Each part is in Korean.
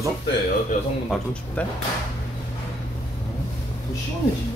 춥대 여, 여성분들 아좀 춥대? 더 시원해지.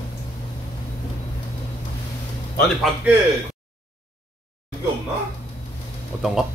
아니 밖에 그게 없나? 어떤 거?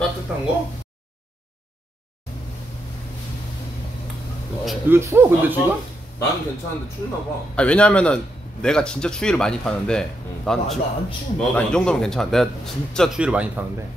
따뜻한 거? 이거 추워 근데 아, 지금? 난 괜찮은데 춥나 봐 아니 왜냐면은 내가 진짜 추위를 많이 타는데 응. 나는 지금 나안 추운데. 너- 난이 정도면 괜찮아. 내가 진짜 추위를 많이 타는데.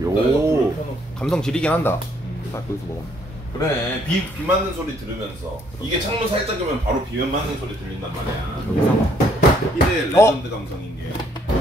요. 감성 지리긴 한다. 음. 딱 거기서 먹으면. 그래 비, 비 맞는 소리 들으면서 이게 창문 살짝 열면 바로 비 맞는 소리 들린단 말이야 여기서. 이게 레전드 감성인 게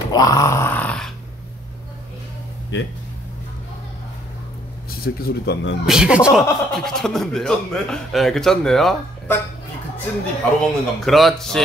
와. 예? 쥐새끼 소리도 안 나는데 그쳤는데요? 미쳤네 네, 그쳤네요. 딱 비 그친 뒤 바로 먹는 감성 그렇지.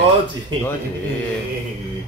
어, 이거지 이거지.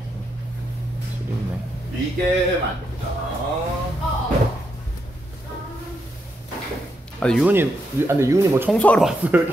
재밌네. 이게 맞다 아니 유은이, 유- 아니 유은이 뭐 청소하러 왔어 여기.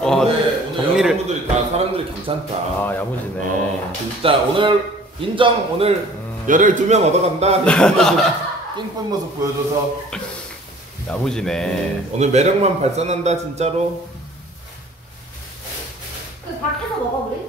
어, 오늘 정리를. 여러분들이 다 사람들이 괜찮다 아 야무지네. 어, 진짜 오늘 인정 오늘 열을 두 명 얻어간다 낑쁜 모습 보여줘서 야무지네. 오늘 매력만 발산한다 진짜로 그 밖에서 먹어 우리?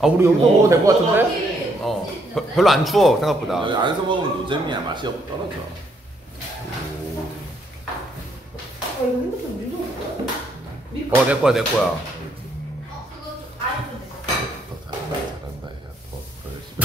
아 우리 여기서 먹어도 될 것 같은데? 여기. 어. 별- 별로 안 추워 생각보다. 여기 안에서 먹으면 노잼이야 맛이 없 떨어져 어 이거 핸드폰 밀고 어, 내 거야, 내 거야. 어 내. 더 잘한다 잘한다 얘가 더 열심히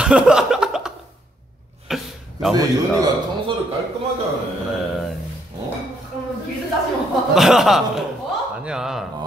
근데. 윤이가 청소를 깔끔하게 하네 네. 어? 그러면 길도 따지 마. 아니야.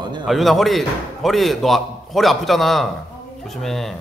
아니야. 아 유나 허리 허리 너 아, 허리 아프잖아. 조심해.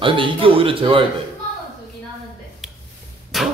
아 근데 이게 오히려 재활돼 10만 원 주긴 하는데. 어,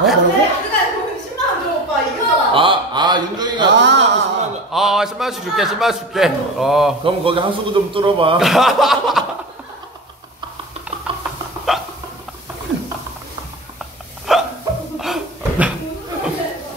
뭐라고? 내가 그러면 10만 원 줘 오빠 이거. 아, 아 윤종이가 아. 청소하고 싶으면 아 10만 원씩 줄게. 10만 원씩 줄게. 어. 그럼 거기 하수구 좀 뚫어봐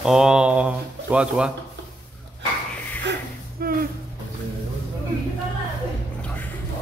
어. 좋아 좋아.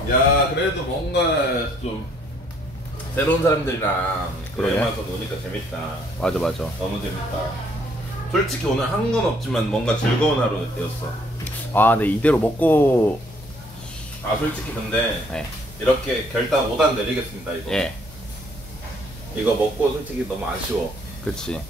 야 그래도 뭔가 좀 새로운 사람들이랑 그러게. 여행와서 노니까 재밌다 맞아 맞아. 너무 재밌다 솔직히 오늘 한 건 없지만 뭔가 즐거운 하루였어 아 근데 이대로 먹고 아 솔직히 근데 네. 이렇게 결단 5단 내리겠습니다 이거 예. 이거 먹고 솔직히 너무 아쉬워 그렇지.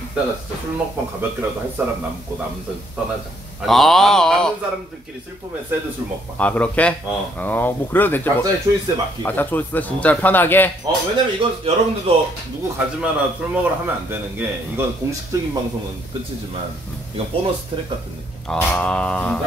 이따가 진짜 술 먹방 가볍게라도 할 사람 남고 남은 떠나자 아니 아, 남, 아. 사람들끼리 슬픔의 새드 술 먹방 아 그렇게? 어. 어, 뭐 그래도 됐지 뭐. 각자의 초이스에 맡기고 아차 초이스 진짜 편하게. 어 왜냐면 이건 여러분들도 누구 가지 마라 술 먹으러 하면 안 되는 게 이건 공식적인 방송은 끝이지만 이건 보너스 트랙 같은 느낌 아.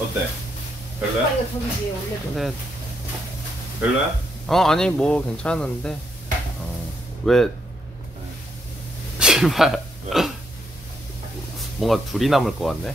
어때? 오빠 별로야? 이거 저기 위에 올려줘. 근데 별로야? 어 아니 뭐 괜찮은데. 어. 왜? 씨발. 뭔가 둘이 남을 것 같네.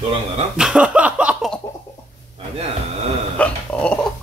너랑 나랑? 아니야 어?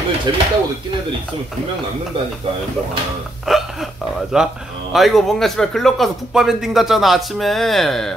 오늘 재밌다고 느낀 애들이 있으면 분명 남는다니까 윤정아 아 맞아? 어. 아 이거 뭔가 씨발 클럽 가서 국밥 엔딩 같잖아 아침에.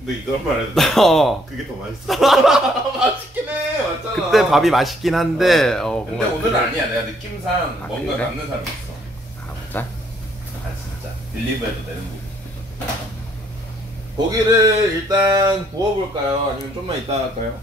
근데 이거란 말 해도 돼? 어. 그게 더 맛있어 맛있긴 해 맞잖아 그때 밥이 맛있긴 한데 어, 근데 뭔가 오늘 은 아니야 내가 느낌상 아, 뭔가 그래? 남는 사람 있어 아 맞아? 아 진짜 빌리브 해도 되는 부분 고기를 일단 구워볼까요? 아니면 좀만 이따 할까요?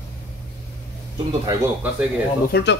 좀 더 달궈 놓을까? 세게 해서 어, 뭐 살짝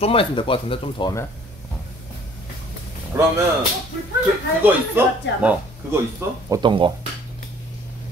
좀만 있으면 될 것 같은데 좀 더 하면? 그러면 불판에 그- 그거 게 있어? 낫지 않아? 뭐 그거 있어? 어떤 거?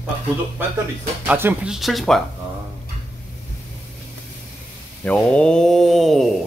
아, 보조 배터리 있어? 아 지금 70%야. 아. 요.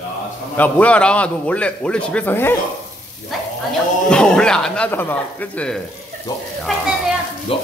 야, 참. 야 뭐야 랑아 너 원래 원래 집에서 해? 네? 아니요. 너 원래 안 하잖아, 그치? 할 때는 해야 너?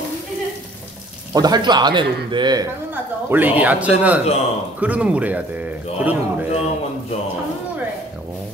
어 나 할 줄 안 해 너 근데. 당연하죠. 원래 이게 야, 야채는 완전. 흐르는 물에 해야 돼. 흐르는 물에. 완전 완전. 작물에. 오.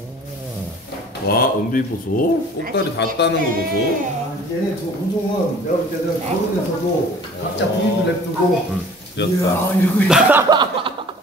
와, 은비 보소. 꼭다리 다 따는 거 보소. 아, 얘네 저 운동은 내가 볼 때는 결혼해서도 각자 부인도 냅두고 됐다. 이야 이러고 있어.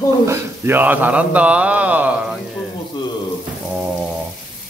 서로 이야 잘한다. 이쁜 랑이.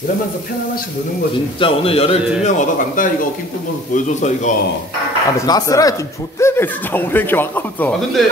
이러면서 편안하시게 노는 거지. 진짜 오늘 열을 예. 두명 얻어간다 이거 킹품 모습 보여줘서 이거. 아 근데 가스라이팅 좋대네 진짜 500개 아까부터. 아 근데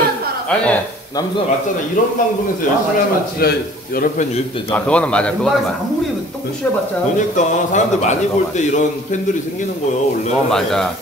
아니 어. 남수가 맞잖아 이런 방송에서 열심히 아, 하면 진짜 여러 편 유입되잖아. 아 그거는 맞아 그거는 맞아. 아무리 똥꼬시 그, 해봤자. 그러니까 사람들 많이 볼 때 이런 팬들이 생기는 거예요 원래. 어 맞아.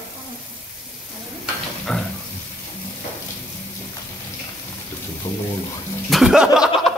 좀 성공한 것 같아.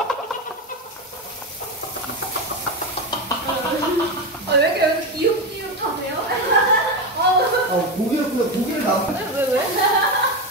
어, 고기였구나. 고기를 나왔네? 왜, 왜?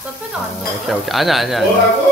나 표정 안 좋아. 오케이, 오케이. 아니야, 아니야. 아니야. 뭐라고?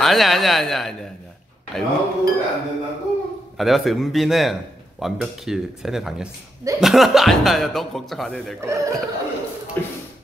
아니야, 아니야, 아니야, 아니야. 아니야. 아, 음, 아우, 안 된다고? 아, 내가 봤을 때 은비는 완벽히 세뇌 당했어. 네? 아니야, 아니야. 넌 걱정 안 해도 될 것 같아.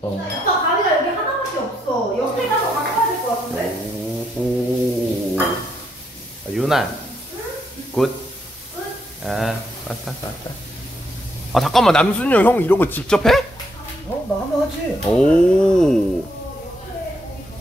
어. 나 가위가 여기 하나밖에 없어. 옆에 가서 바꿔야 될 것 같은데? 오. 아, 유나. 응? good. good. 아, 좋았다, 좋았다. 아 잠깐만 남순이 형, 형 이런 거 직접 해? 어, 나 한 번 하지. 오.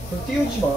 그럼 띄우지 마.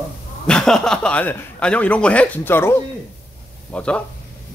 아니 아니 형 이런 거 해? 진짜로? 하지. 맞아?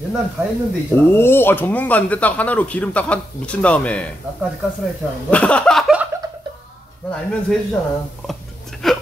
옛날에 다 했는데 이제 안 해. 오, 아 전문가인데 딱 하나로 기름 딱 한 묻힌 다음에. 나까지 가스라이트 하는 거? 난 알면서 해주잖아.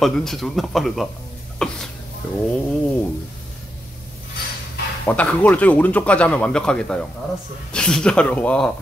아 눈치 존나 빠르다. 오. 와딱 그거를 저기 오른쪽까지 하면 완벽하겠다 형. 알았어. 진짜로 와.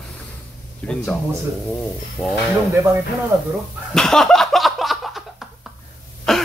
멋진 모습. 오, 와. 이러면 내 방에 편하나 들어?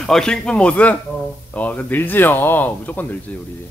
아 킹뿐 모습? 어. 어, 그 늘지 형. 무조건 늘지 우리.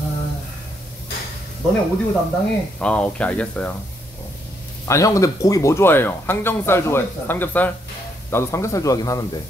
아. 너네 오디오 담당해. 아 오케이 알겠어요. 어. 아니 형 근데 고기 뭐 좋아해요? 항정살 아, 좋아해? 삼겹살. 삼겹살? 나도 삼겹살 좋아하긴 하는데.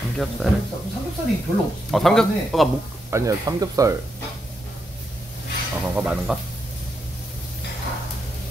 삼겹살. 삼겹살. 삼겹살이 별로 없어. 아 많네. 삼겹살가 목 아니야 삼겹살. 아 그런가 많은가?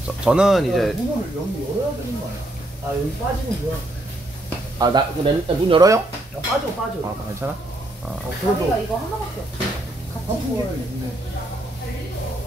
저, 저는 야, 이제 문을 여기 열어야 되는 거 아니야? 아 여기 빠지는 거야. 아나문 열어요? 야 빠져 빠져. 아 괜찮아? 어, 그래도 이거 하나밖에 없어. 환풍기가 있네.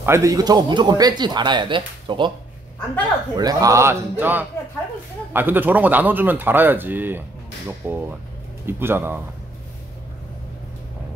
아 근데 이거 저거 무조건 배지 달아야 돼? 저거? 안 달아도 돼. 원래? 안아 진짜? 그냥 달고 있으면 돼. 아 근데 저런 거 나눠주면 달아야지 무조건 이쁘잖아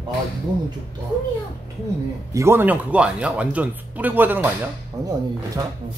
아 이거는 좀 아, 통이야. 통이네. 이거는 형 그거 아니야? 완전 숯 뿌리고 해야 되는 거 아니야? 아니 아니. 괜찮아? 어.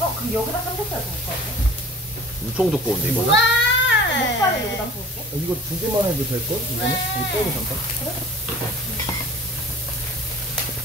어, 그럼 여기다 삼겹살 구울 거야. 엄청 두꺼운데 이거는? 목살을 여기다 구울게. 아, 이거 두 개만 해도 될 걸? 이거는? 이거 빼고 잠깐.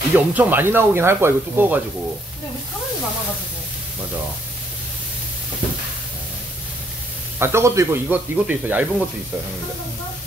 이게 엄청 많이 나오긴 할 거야 이거 두꺼워가지고 근데 우리 사람이 많아가지고. 맞아 아 저것도 있고 이것, 이것도 있어 얇은 것도 있어요 형님들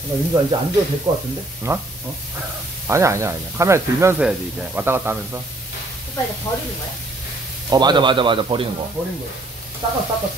나 윤주야 이제 앉아도 될 것 같은데? 어? 어? 아니야 아니야 아니야 카메라 들면서 해야지 이게 왔다 갔다 하면서 오빠 이제 버리는 거야? 어 맞아 맞아 맞아 버리는 거 버린 거야. 닦아 닦아.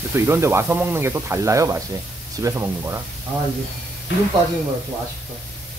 근데 또 이런 데 와서 먹는 게 또 달라요 맛이 집에서 먹는 거랑 아 이게 기름 빠지는 거라 좀 아쉽다.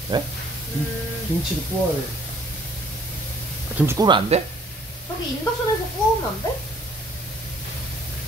네? 김치도 구워야 돼. 김치 구우면 안 돼? 저기 인덕션에서 구우면 안 돼?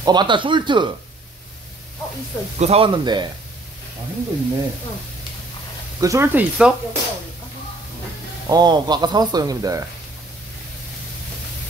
어 맞다 숄트 어, 있어, 있어. 그거 사왔는데 아 햄도 있네. 그 숄트 있어? 어 그거 아까 사왔어 형님들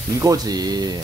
이거지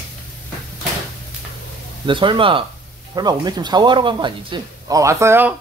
근데 설마 설마 오메킴 샤워하러 간 거 아니지? 어 왔어요?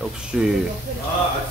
역시 아,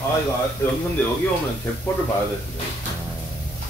아, 아, 이거 아, 여기 근데 여기 오면 갯벌을 봐야 되는데.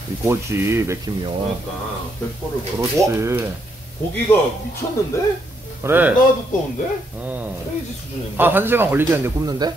이거지 맥킴이 형 그러니까 갯벌을 봐. 그렇지 와, 고기가 미쳤는데? 그래 존나 두꺼운데? 어. 크레이지 수준인데? 한 1시간 걸리겠는데 굽는데?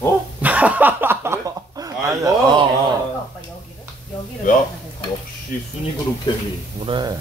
어? 왜? 아 이거? 어, 오빠, 오빠, 여기를? 여기를 야, 가면? 역시 순위 그룹 케미. 그래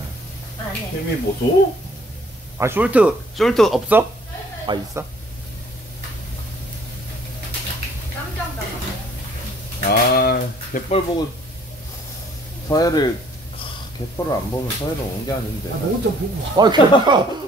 아니, 케미 보소? 아 숄트 숄트 없어? 아 있어? 깜짝. 아, 갯벌 보고 서해를 하, 갯벌을 안 보면 서해를 온 게 아닌데. 아, 너 혼자 보고 와. 아, 개-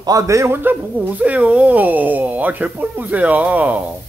아 내일 혼자 보고 오세요 아 개뻘 보세요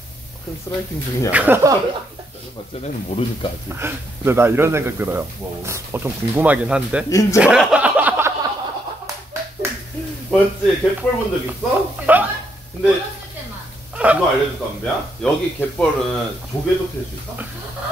큰 스트라이킹 중이야. 쟤네는 모르니까 아직. 근데 나 이런 생각 들어요 뭐. 어 좀 궁금하긴 한데 인정. 맞지? 갯벌 본 적 있어? 근데. 이거 알려줄까, 은배야? 여기 갯벌은 조개도 캘 수 있어?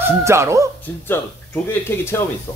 진짜로? 진짜로. 조개 캐기 체험이 있어.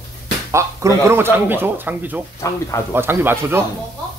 아 그럼 그런 거 장비. 줘? 장비 줘? 장비 다 줘. 아 장비 맞춰줘? 먹어?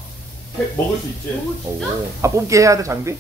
캐- 먹을 수 있지? 오. 아 뽑기 해야 돼 장비?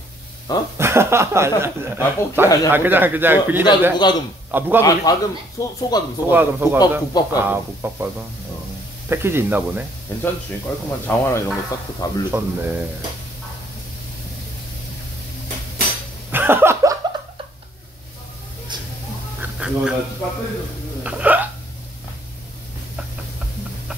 어? 아, 뽑기 아니야. 아, 그냥- 그냥 무- 그리면 돼? 무과금, 무과금. 아 무과금 아, 과금, 소, 소과금, 소과금 소과금 국밥, 국밥 과금. 아 국밥 과금 어. 패키지 있나 보네 괜찮지? 깔끔한 장화랑 이런 거 싹 다 빌려. 미쳤네 이거 나 배터리 좀.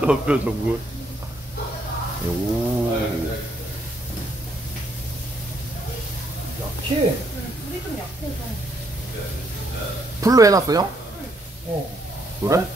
저 표정 뭐. 오. 약해. 우리 좀 약해서. 풀로 해놨어요? 어. 그래?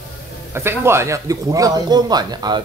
아, 센거 아니야? 근데 고기가 아, 두꺼운 거 아니야? 아,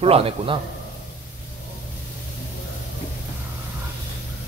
풀로 안 했구나.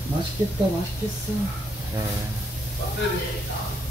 맛있겠다, 맛있겠어.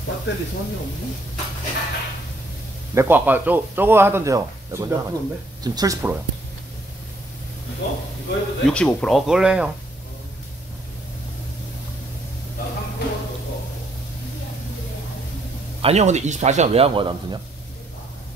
배터리 선이 없니? 내 거 아까 저, 저거 하던데요. 내 지금 거 몇 프로인데? 지금 70%요. 이거? 이거 해도 돼? 65%. 어, 그걸로 해요. 아니요, 근데 24시간 왜 한 거야, 남순이야?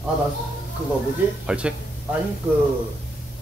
아, 나 그거 뭐지? 벌칙? 아니, 그,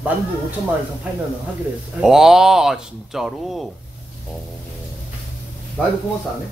만두 5천만 원 이상 팔면은 하기로 했어. 와, 진짜로? live commerce 안 해?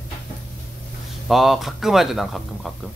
아, 가끔 하지, 난 가끔, 가끔.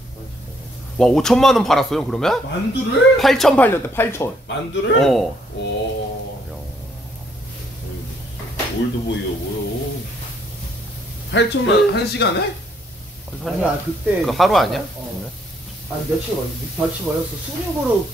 와, 5천만 원 팔았어요, 그러면? 만두를? 8천 팔렸대, 8천. 만두를? 어. 오. 올드보이요, 뭐요. 8천만 한 시간에? 아니야, 그때. 그 하루 아니야? 어. 아니, 며칠 걸렸어. 며칠 걸렸어. 수륙으로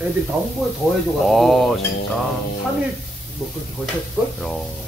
애들이 다 홍보에 더 해줘가지고. 어, 진짜. 어. 3일 뭐 그렇게 걸쳤을걸? 야,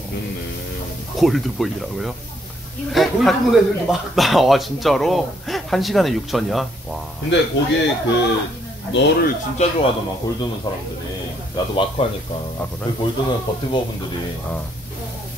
그렇네. 골드보이라고요? 골드문 애들도 막. 와, 진짜로? 한 시간에 6천이야? 와. 근데 거기에 그 너를 진짜 좋아하더만 골드는 사람들이 나도 마크 하니까 아, 그래? 그 골드는 버티버 분들이 어.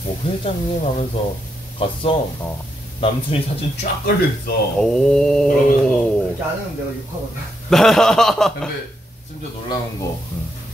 뭐 회장님 하면서 갔어 어. 남순이 사진 쫙 걸려있어 오. 그렇게 안 하면 내가 욕하거든. 근데 심지어 놀라운 거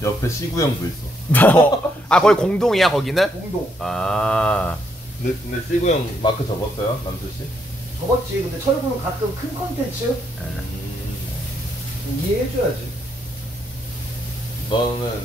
옆에 시구 형도 있어 아, 거기 공동이야, 거기는? 공동. 아. 근데, 근데 시구 형 마크 접었어요 남순씨? 적었지. 근데 철구는 가끔 큰 컨텐츠 이해해줘야지. 너는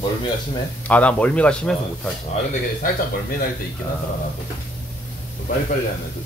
멀미가 심해? 아, 난 멀미가 심해서 못하지. 아 근데 살짝 멀미 날 때 있긴 하더라 나도 좀 빨리빨리 하네 그치?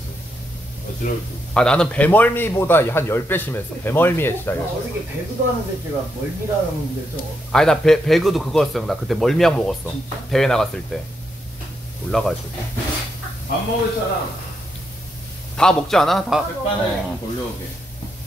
어지러울 때 아, 나는 배멀미보다 한 10배 심했어. 배멀미에 진짜. 아, 어떻게 배구도 하는 새끼가 멀미라는 데서 아니, 나 배, 배그도 그거였어. 나 그때 멀미약 먹었어. 대회 나갔을 때. 올라가지고. 밥 먹었잖아 다 먹지 않아? 다. 백반에 돌려오게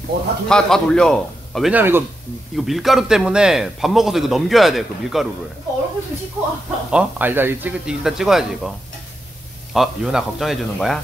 어 다 돌려. 다, 다 돌려. 아, 왜냐면 이거, 이거 밀가루 때문에 밥 먹어서 이거 넘겨야 돼, 그 밀가루를. 오빠 얼굴 좀 씻고 와. 어? 아, 일단, 이거 찍, 일단 찍어야지, 이거. 어, 유나 걱정해주는 거야?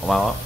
고마워.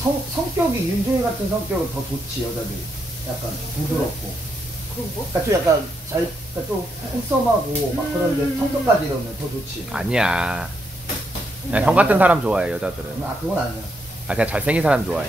성 성격이 윤종이 같은 성격은 더 좋지 여자들이. 약간 부드럽고. 그런 거? 그러니까 좀 약간 잘, 그러니까 좀 홈썸하고 막 그런데 성격까지 이러면 더 좋지. 아니야. 그냥 형 같은 사람 좋아해, 여자들은. 아 그건 아니야. 아, 그냥 잘생긴 사람 좋아해.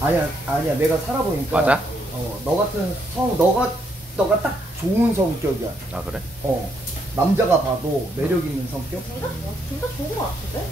아니야 아니야 내가 살아보니까. 맞아? 어너 같은 성 너가 너가 딱 좋은 성격이야. 아, 그래? 어 남자가 봐도 매력 있는 성격. 둘 다, 어, 둘다 좋은 거 같은데?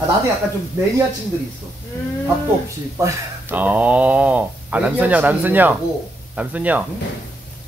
아 나도 약간 좀 매니아층들이 있어. 음. 밥도 없이 빨리. 어. 아, 남순이 형, 남순이 형. 매니아층이고. 남순이 형.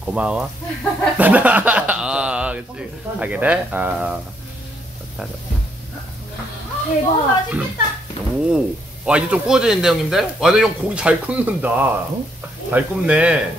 고마워. 아, 그치. 아, 그래? 아. 좋다, 좋다. 대박. 맛있겠다. 오. 와, 이제 좀 구워지는데, 형님들? 와, 근데 형 고기 잘 굽는다. 잘 굽네.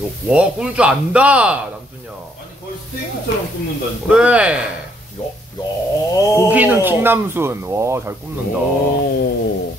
요, 와, 구울 줄 안다, 남순이 형. 아니 거의 스테이크처럼 굽는다니까 그래. 야, 야. 고기는 어. 킹남순. 와, 잘 굽는다. 오.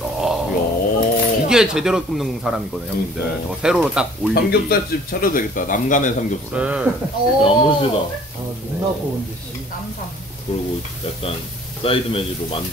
야. 야. 이게 제대로 굽는 사람이거든, 형님들. 그러니까. 저 세로로 딱 올리기. 삼겹살집 차려도 되겠다 남가네 삼겹살 그래. 야무지다 아 존나 고운데 씨. 남삼. 그리고 약간 사이드 메뉴로 만두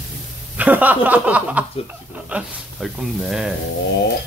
잘 굽네. 어.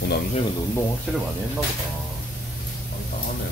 어, 남성이 근데 운동 확실히 많이 했나 보다. 깜깜하네.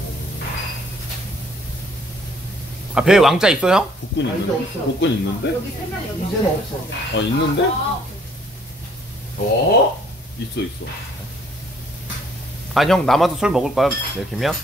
아, 배에 왕자 있어, 형? 복근 아니, 있는데? 없어. 복근 있는데? 이제는 없어. 아, 있는데? 어? 있어, 있어. 아니, 형, 남아서 술 먹을 거야, 내키면?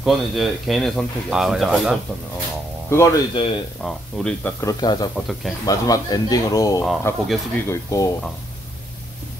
그건 이제 개인의 선택이야. 아, 진짜 맞아, 맞아? 거기서부터는. 어. 어. 그거를 이제 어. 우리 딱 그렇게 하자고. 어떻게? 마지막 엔딩으로 어. 다 고개 숙이고 있고 어.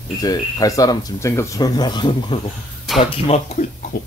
이제 갈 사람 짐 챙겨서 조용히 나가는 걸로 다 기막고 있고.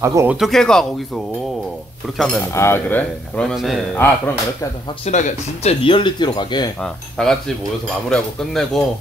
아, 그걸 어떻게 가, 거기서. 그렇게 하면. 아 그래? 그러면은 아 그럼 이렇게 하자 확실하게 진짜 리얼리티로 가게 아. 다 같이 모여서 마무리하고 끝내고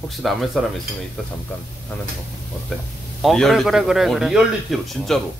혹시 남을 사람 있으면 이따 잠깐 하는 거 어때? 어, 그래, 리얼리티로. 그래, 그래, 어, 그래. 리얼리티로 진짜로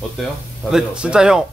어 때요? 다들 근데 어때요? 진짜 형, 아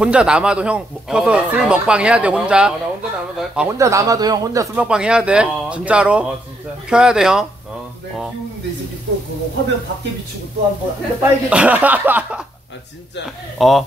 혼자 남아도 형 뭐- 켜서 어, 나- 술 나- 먹방 해야 돼 아, 나- 혼자 아, 나 혼자 남아도 할게. 아 혼자 남아도 형 혼자 술 먹방 해야 돼 어. 진짜로 어, 진짜. 켜야 돼 형 어. 내 어. 키우는데 이 새끼 또 그거 화면 밖에 비추고 또 한번 한대 빨개. 아 진짜. 어.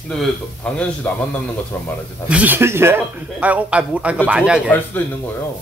근데 왜 너- 당연 씨 나만 남는 것처럼 말하지? 다들. 예? 아, 어, 아, 뭐, 아, 그니까 근데 저도 갈 만약에. 수도 있는 거예요.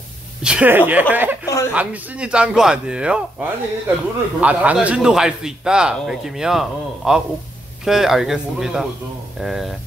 예, 예? 당신이 짠 거 아니에요? 아니 그러니까 룰을 그렇게 아, 당신도. 갈 수 있다, 어. 백김이 형? 어. 아, 오 케이, 알겠습니다. 모르는 거죠. 예.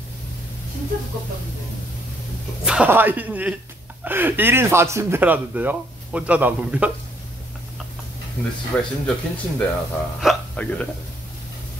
진짜 두껍다는데. 4인 1, 1인 4침대라는데요? 혼자 남으면? 근데 집에 심지어 퀸 침대야 다. 아, 그래?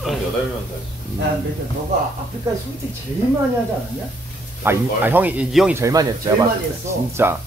형 여덟 명 사지. 야, 근데 너가 아프리카 소개팅 제일 많이 하지 않았냐? 아, 이, 아 형이, 이, 이 형이 제일 많이 했지, 제일 많이. 했어. 진짜.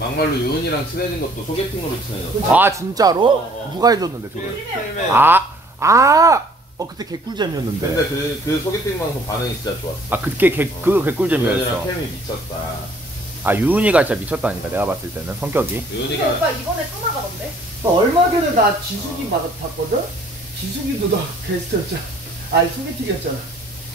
막말로 유은이랑 친해진 것도 소개팅으로 친해졌어. 아, 진짜로? 어. 누가 해줬는데, 그걸? 필메. 아, 아! 어, 그때 개꿀잼이었는데. 근데 그, 그 소개팅 방송 반응이 진짜 좋았어. 아, 그때 개, 그 유은이랑 개꿀잼이었어. 캠이 미쳤다. 아, 유은이가 진짜 미쳤다니까, 내가 봤을 때는, 성격이. 유은이가 오빠 이번에 또 나가던데? 너 얼마 전에 나 지숙이 막 봤거든? 지숙이도 너 게스트였잖아. 아니, 소개팅이었잖아.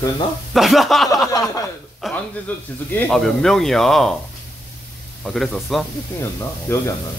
그랬나? 왕지수 지숙이? 아, 몇 명이야? 아, 그랬었어? 소개팅이었나? 기억이 안 나네.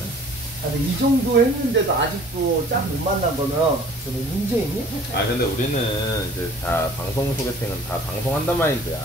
아, 근데 이 정도 했는데도 아직도 짝 못 만난 거면 저는 문제 있니? 아 근데 우리는 이제 다 방송 소개팅은 다 방송한단 마인드야.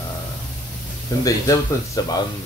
근데 이제부터는 진짜 마음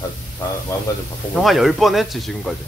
다, 다 마음가짐 바꿔보고. 형한 10번 했지, 지금까지.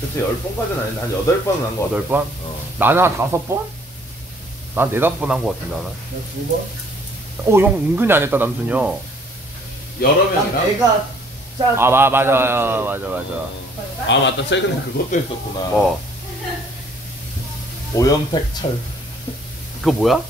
그치 열 번까지는 아닌데 한 여덟 번은 한 거. 8번? 어. 나는 한 5번? 난 4, 5번 한 거 같은데, 나는. 나두 번? 어, 형 은근히 안 했다, 남순이 형. 여러 난 명이랑. 내가 짝. 아, 마, 맞아, 맞아, 맞아. 어. 아 맞다 최근에 그것도 했었구나. 뭐, 오연택 철 그거 뭐야?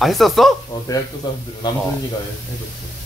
아, 했었어? 어 대학교 사람들 남순이가 해줬어.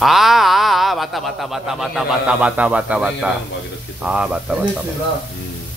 아, 아, 아, 맞다, 맞다, 맞다, 맞다, 맞다, 맞다, 맞다, 맞다. 선생이랑 막 이렇게. 좀. 아, 맞다, 맞다, 맞다. NS랑 음.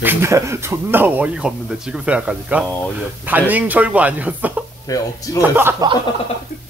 근데 존나 어이가 없는데, 지금 생각하니까. 어 어디였어? 단잉 철구 아니었어? 걔 억지로 했어.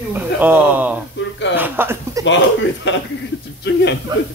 오면 어. 그러니까 마음이 다 그게 집중이 안 돼.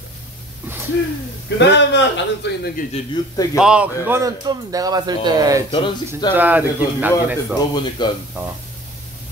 그나마 가능성 있는 게 이제 류택이었는데. 어, 그거는 좀 내가 봤을 때 어, 결혼 진- 식장 진짜 느낌 나긴 했어. 물어보니까 어.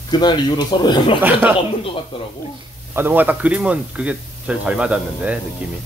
그날 이후로 서로 연락한 적 없는 것 같더라고. 아, 근데 뭔가 딱 그림은 그게 제일 잘 맞았는데, 느낌이.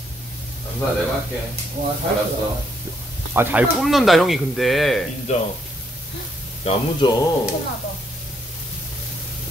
감사 내가 할게. 와, 알았어. 아, 잘 굽는다, 형이, 근데. 인정. 야무져.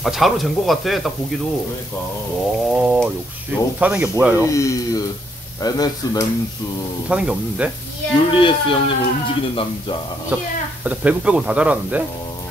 아, 자로 잰 거 같아, 딱 보기도. 그러니까. 와, 역시. 못하는 게 뭐야요? 역시 NS 맴수. 못하는 게 없는데? 율리에스 형님을 움직이는 남자. 이야. 아, 진짜 배구 빼고는 다 잘하는데? 어.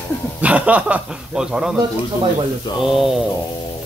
어, 잘하는. 존나 차 많이. 어.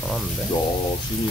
잘하는데? 야, 신이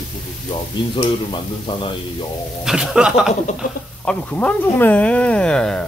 야, 민서유를 만든 사나이, 야. 아, 좀 그만 좀 해.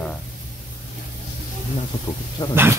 나서 또 괜찮아.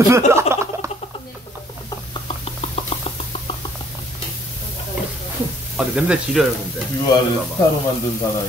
아, 근데 냄새 지려요, 근데. 뷰아를 스타로 만든 사나이.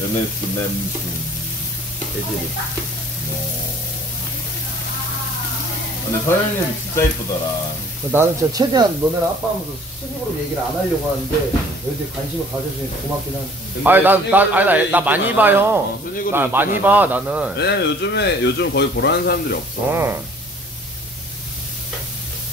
NS 맴수. 애들이. 어. 근데 서현님 진짜 이쁘더라. 나는 진짜 최대한 너네랑 아빠 하면서 수직으로 얘기를 안 하려고 하는데 너희들 관심을 가져주니까 고맙긴 한데 아니, 나, 나, 아니, 나, 나 많이 봐, 형. 순위그룹 나 많이 봐, 나는. 왜냐면 요즘에 요즘 거의 보라는 사람들이 없어. 어.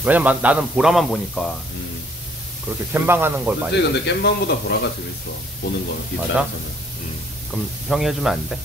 왜냐면 마- 나는 보라만 보니까 음. 그렇게 캠방하는 걸 많이. 솔직히 근데 겜방보다 보라가 재밌어. 보는 거 맞아? 입장에서는. 음. 그럼 형이 해주면 안 돼?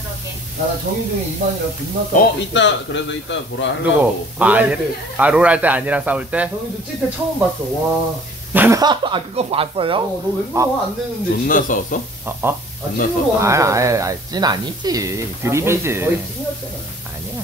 그러게. 나는 정인 중에 이만이랑 존나 어 이따 그래서 이따 보라 그리고 하려고. 아, 롤할 아니, 때. 아, 롤 할 때 아니랑 싸울 때? 정인중 찔때 처음 봤어 와 아, 그거 봤어요? 어, 너 웬만하면 안 되는데 존나 진짜. 싸웠어? 어, 어? 아, 존나 찐으로 싸워. 아, 하는 아, 거야 아, 찐 아니지. 아, 드립이지. 거의, 거의 찐이었잖아 아니야.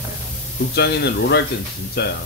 극장이는 롤 할 땐 진짜야.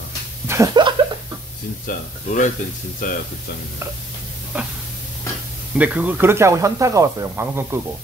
진짜 롤할 땐 진짜야 극장이는. 근데 그거 그렇게 하고 현타가 왔어요. 방송 끄고.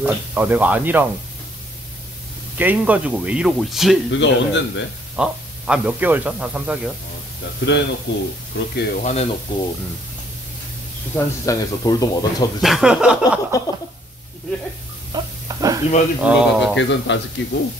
왜? 아, 아, 내가 아니랑 게임 가지고 왜 이러고 있지? 그거 이러네. 언젠데? 어? 한 몇 개월 전? 한 3, 4개월? 어, 진짜 그래놓고 그렇게 화내놓고 음. 수산시장에서 돌돔 얻어쳐드셨어. 이만희 불러다가 어. 계산 다 시키고.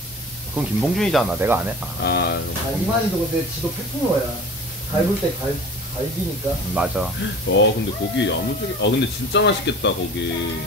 그건 김봉준이잖아. 내가 안 해. 아, 아, 아 이만이도 근데 지도 패풍어야 갈굴 때 갈, 갈기니까 음, 맞아. 어 근데 고기 야무지게. 아 근데 진짜 맛있겠다 고기.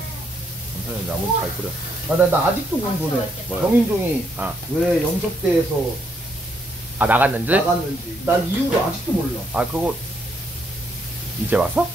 정선이 나무 잘 끓여. 아, 나, 나 아직도 궁금해. 뭐요? 정인종이 아. 왜 영석대에서 아 나갔는지? 나갔는지. 난 이유를 아직도 몰라. 아 그거 이제 와서?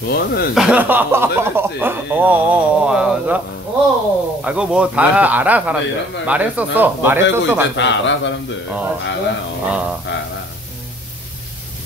그거는 오래됐지. 어 어어 맞아. 어. 아 그거 뭐 다 알아 근데 이런 사람들. 말 말했었어. 너 말했었어 이제 방송에서. 다 알아 사람들. 어. 다 알아. 어. 어. 다 알아.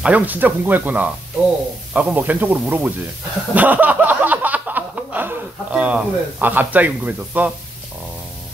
아 형 진짜 궁금했구나. 어. 아 그럼 뭐 겐톡으로 물어보지. 아, 그런 거 아니고 갑자기 아, 궁금해. 아 갑자기 궁금해졌어? 어.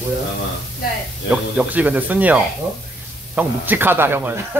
뭐야? 잠깐만. 네. 역, 역시 근데 순이 형. 어? 형 묵직하다 형은.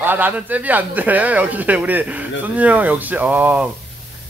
아 나는 잽이 안 돼. 역시 우리 순이 형 역시 어.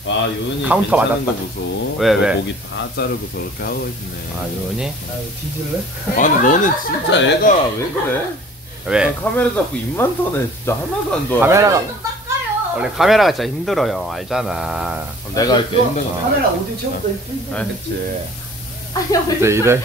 아 요은이 카운터 괜찮은 맞았다. 거 보소. 왜, 그 왜? 고기 다 자르고 저렇게 하고 있네. 아 유은이? 아, 이거 뒤질래? 아 근데 너는 진짜 애가 왜 그래? 왜? 난 카메라 잡고 입만 터네. 진짜 하나도 안 도와. 카메라가 좀 닦아요. 원래 카메라가 진짜 힘들어요. 알잖아. 그럼 내가 할게 힘든 거. 카메라? 아. 아니 원래 진짜 이래?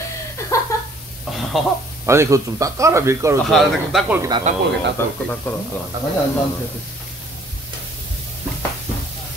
아니 그거 좀 닦아라 밀가루 좀. 아, 그럼 닦고 올게, 나 닦고 올게, 어, 닦고 닦아 올게. 닦아 닦아. 나가지 않는데.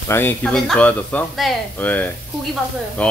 랑이 기분 됐나? 좋아졌어? 네. 왜? 고기 봐서요. 어.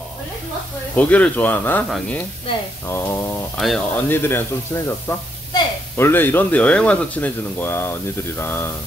좋았어요. 고기를 좋아하나 랑이? 네. 어 아니 언니들이랑 좀 친해졌어? 네. 원래 이런데 여행 와서 친해지는 거야 언니들이랑.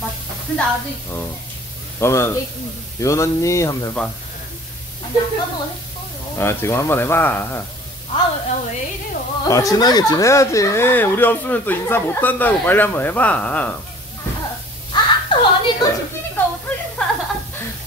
맞. 근데 아직 어. 그러면 얘기- 음. 이혼 언니 한번 해봐. 아니 아까도 했어요. 아 지금 한번 해봐. 아, 왜, 왜 이래요? 아 친하게 지내야지. 우리 없으면 또 인사 못 한다고 빨리 한번 해봐. 아니 너 죽이니까 못하겠다.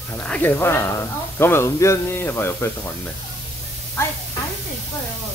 편하게 해봐. 그러면 은비 언니 해봐 옆에서 봤네. 아니 알수 있어요.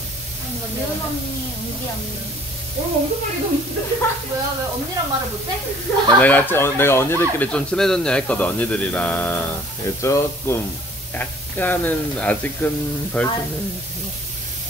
미은 언니, 은비 언니. 오늘 넘는데. 뭐야 왜 언니랑 말을 못해? 아, 내가 치- 어, 내가 언니들끼리 좀 친해졌냐 했거든 언니들이랑 조금 약간은 아직은 덜 아. 친해진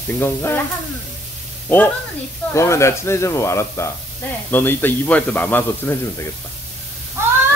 원래 건가? 한 어? 하루는 있어요. 그러면 내가 친해지는 법 알았다. 네. 너는 이따 2부 할 때 남아서 친해지면 되겠다.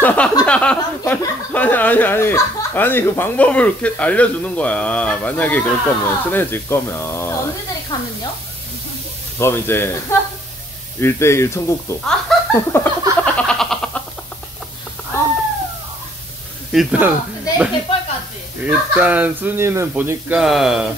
아! 아니 아니 아니 아니 그 방법을 이렇게 알려주는 거야. 만약에 그럴 거면 친해질 거면 언니들이 가면요? 그럼 이제 1대1 천국도. 일단 내일 개뻘까지. 일단 순이는 보니까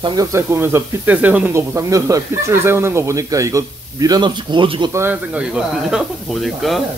삼겹살 구우면서 핏대 세우는 거, 보- 삼겹살 핏줄 세우는 거 보니까 이거 미련 없이 구워주고 떠날 생각이거든요. 보니까.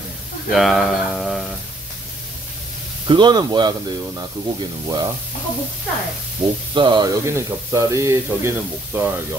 야 그거는 뭐야, 근데 요나 그 고기는 뭐야? 아까 목살. 목살, 여기는 겹살이, 저기는 목살. 야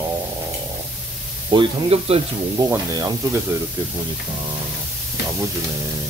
거의 삼겹살집 온 거 같네. 양쪽에서 이렇게 보니까. 나무주네.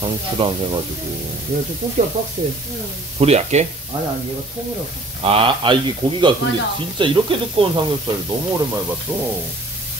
상추랑 해가지고. 얘가 좀 뽑기가 빡세. 불이 약해? 아니, 아니, 얘가 통이라서. 아, 아 이게 고기가 근데 맞아. 진짜 이렇게 두꺼운 삼겹살 너무 오랜만에 봤어.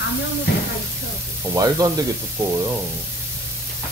아면으로 다 익혀요. 어, 말도 안 되게 두꺼워요.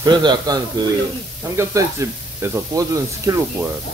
그래서 약간 그 삼겹살집에서 구워주는 스킬로 구워야 돼.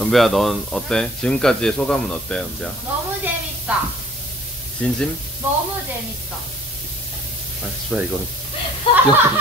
은배야, 넌 어때? 지금까지의 소감은 어때, 은배야? 너무 재밌다. 진심? 너무 재밌다. 아, 씨발, 이거.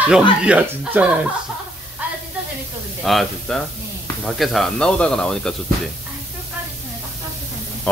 연- 연기야, 진짜야, 씨. 아, 나 진짜 재밌어, 근데. 아, 진짜? 네. 밖에 잘 안 나오다가 나오니까 좋지. 아, 술까지 치면 딱 좋을 텐데.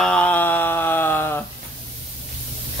와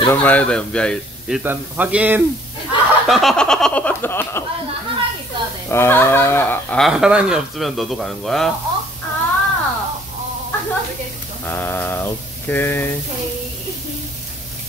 이런 말 해도 돼 은비야 일- 일단 확인 아, 나 하랑이 있어야 돼. 아, 아 하랑이 없으면 너도 가는 거야? 어? 아. 어. 모르겠어. 아 오케이 오케이.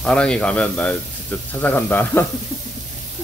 하랑이 가면 나 진짜 찾아간다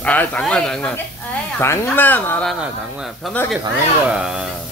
아 장난 에이, 장난 가겠- 에이, 안 장난. 하랑아 장난 편하게 가는 거야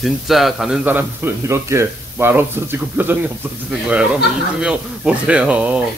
진짜 가는 사람들은 이렇게 말 없어지고 표정이 없어지는 거야 여러분 이두명 보세요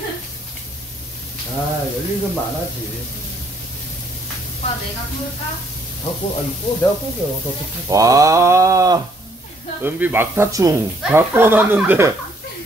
아, 열일은 많아지. 오빠, 내가 꿀까? 갖고, 아니, 꼭, 내가 꼭이요. 더 좋고. 와 은비 막타충 다 구워놨는데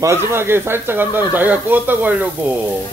마지막에 살짝 한 다음에 자기가 구웠다고 하려고.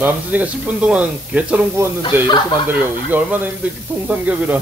남순이가 10분 동안 개처럼 구웠는데 이렇게 만들려고 이게 얼마나 힘들게 통삼겹이라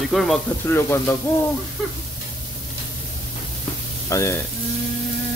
이걸 막 타추려고 한다고? 아니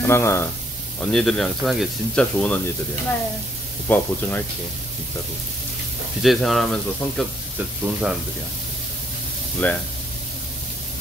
하랑아 언니들이랑 친하게 진짜 좋은 언니들이야 네. 오빠가 보증할게 진짜로 BJ 생활하면서 성격 진짜 좋은 사람들이야 그래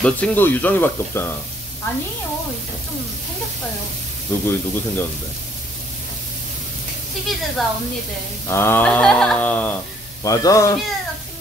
너 친구 유정이밖에 없잖아 아니에요. 이제 좀 생겼어요. 누구 누구 생겼는데 12제자 언니들. 아 맞아? 12제자 친구들.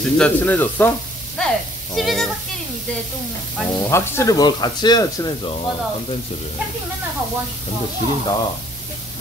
진짜 친해졌어? 네. 12제자끼리는 이제 좀 많이. 어 확실히 뭘 같이 해야 친해져 맞아. 컨텐츠를 캠핑 맨날 가고 하니까. 근데 지린다.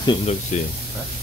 인정씨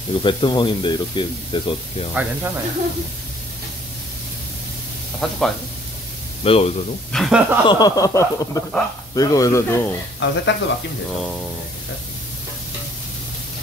이거 배트멍인데 이렇게 돼서 어떡해요 아 괜찮아요. 아, 사줄 거 아니야? 내가 왜 사줘? 내가 왜 사줘? 아 세탁소 맡기면 되죠. 어.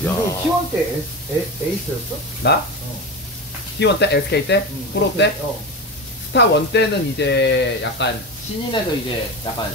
윤종이 T1 때 에이스, 에이스였어? 나? T1 때? SK 때? 프로 때? 어. 스타 1 때는 이제 약간 신인에서 이제 약간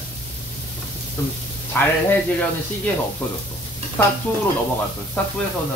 좀 잘해지려는 시기에서 없어졌어. 스타 2로 넘어갔어. 스타 2에서는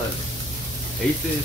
에이스,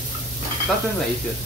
스타 2에서는 에이스였어.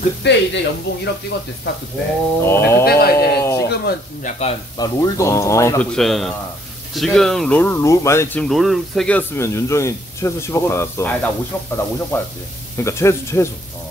그때 이제 연봉 1억 찍었지, 스타 2 때. 오. 근데 그때가 어. 이제 지금은 좀 약간 막 롤도 어, 엄청 많이 어, 받고 그치. 있잖아. 그때- 지금 롤, 롤, 만약 지금 롤 3개였으면 윤종이 최소 10억 받았어. 아니 나 50억, 아, 나 50억 받았지. 그러니까 최소, 최소. 어.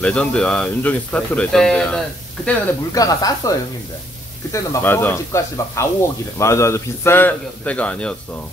레전드야. 윤종이 스타트 아니, 레전드야. 그때는, 그때는 근데 물가가 쌌어요, 형님들. 그때는 막 맞아. 서울 집값이 막 4, 5억 이랬어. 맞아, 맞아. 비쌀 그때 때가 아니었어.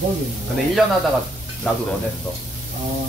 대박이네. 근데 1년 하다가 나도 run했어. 아,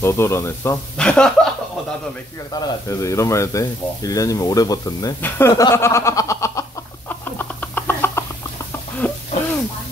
너도 run했어? 어, 나도 맥주병 따라갔지. 그래서 이런 말 해도 돼? 뭐? 1년이면 오래 버텼네?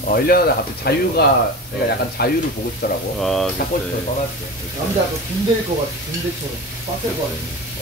어, 1년 하다가 갑자기 자유가, 내가 약간 자유를 보고 싶더라고. 아, 찾고 그치. 싶어 떠났지. 남자가 군대일 것 같아. 군대처럼. 빡셀 것 같아.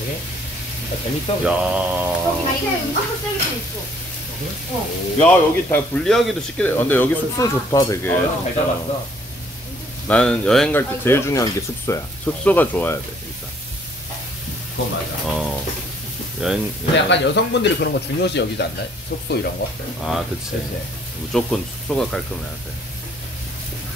여기? 아, 재밌어. 야 이게 음식도 쓰기도 있어. 야, 여기 다 분리하기도 쉽게 돼. 아, 근데 여기 숙소 좋다, 되게. 어, 잘 진짜. 잡았어. 나는 여행 갈 때 제일 중요한 게 숙소야. 숙소가 좋아야 돼, 일단. 그건 맞아. 어. 여행. 근데 약간 여성분들이 그런 거 중요시 여기지 않나요? 숙소 이런 거? 아, 그치. 그치. 무조건 숙소가 깔끔해야 돼.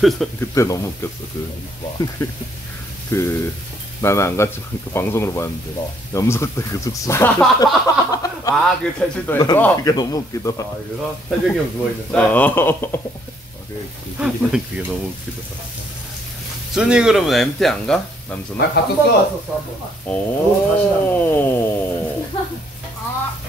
그래서 그때 너무 웃겼어. 그, 뭐. 그, 나는 안 갔지만 그 방송으로 봤는데. 뭐. 염석대 그 숙소. 아, 그 제주도에서? 그게 너무 웃기더라. 아, 그래서 태경이 형 누워있는 짤? 어. 그, 그게 너무 웃기더라. 순이 그러면 MT 안 가? 남순아? 아, 갔었어. 갔었어, 한 번. 오.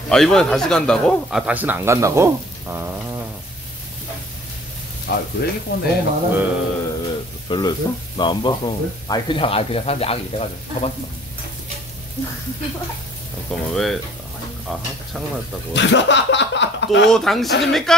아, 이번에 다시 간다고? 아, 다시는 안 간다고? 아. 아, 그 얘기 꺼내. 너무 많아. 왜, 왜, 왜, 별로였어? 나안 봤어. 왜? 아니, 그냥, 아, 그냥 사람들이 악 이래가지고 쳐봤어. 잠깐만, 왜, 아, 합창 났다고. 또 당신입니까?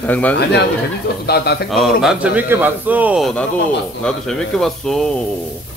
장난이고. 아니야, 그 재밌었어. 나, 나 생방으로 어, 난 봤어. 재밌게 봤어. 생방 나도, 봤어. 나도 재밌게 봤어.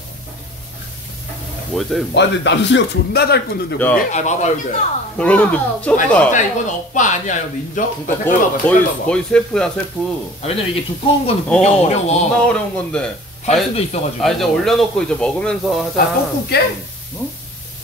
뭐지? 아, 근데 남수형 존나 잘 꾸는데, 야. 그게? 아, 봐봐요, 근데. 여러분들 아, 미쳤다. 진짜 이건 오빠 아니야, 형. 인정? 그러니까 색깔 거의, 봐봐, 거의, 봐봐. 거의 셰프야, 셰프. 아, 왜냐면 이게 두꺼운 거는 굽기 어, 어려워. 존나 어려운 건데. 할 아, 수도 있어가지고. 아, 이제 올려놓고 이제 먹으면서 하자. 아, 또 굽게?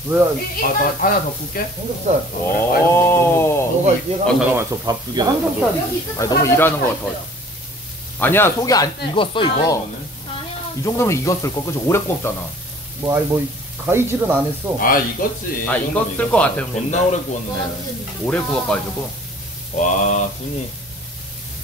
왜, 아, 나 하나 더 굽게? 삼겹살. 와. 너가 얘가 아, 잠깐만, 저 밥 두 개. 삼겹살이. 아니, 너무 일하는 거 같아. 아니야, 속이 안 익었어, 이거. 이 정도면 익었을 거. 그치? 오래 구웠잖아. 뭐, 아니, 뭐, 가위질은 안 했어. 아, 익었지. 아, 익었을 것 같아요, 존나 오래 구웠는데. 오래 구워가지고. 와, 순이.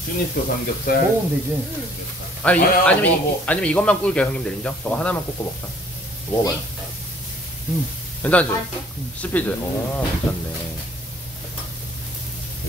순이스 삼겹살. 먹으면 되지. 아니, 이- 아니야, 아니면, 뭐, 이, 뭐. 아니면 이것만 꿀게요, 형님들 인정? 저거 하나만 굽고 먹자. 먹어봐요. 음. 괜찮지? 씹히지? 어, 괜찮네.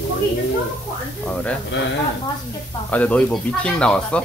거기 이제 세워놓고 앉으니까 아, 그래? 그래. 맛있겠다. 아, 근데 너희 뭐 미팅 나왔어?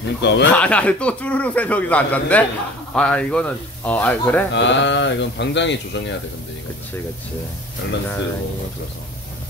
그러니까 왜? 아니, 아니, 또 쭈루룩 세 명이서 앉았네? 아, 이거는, 어, 아, 그래? 아, 이건 방장이 조정해야 돼, 근데 이거. 그치, 그치. 밸런스. 아이, 들어서.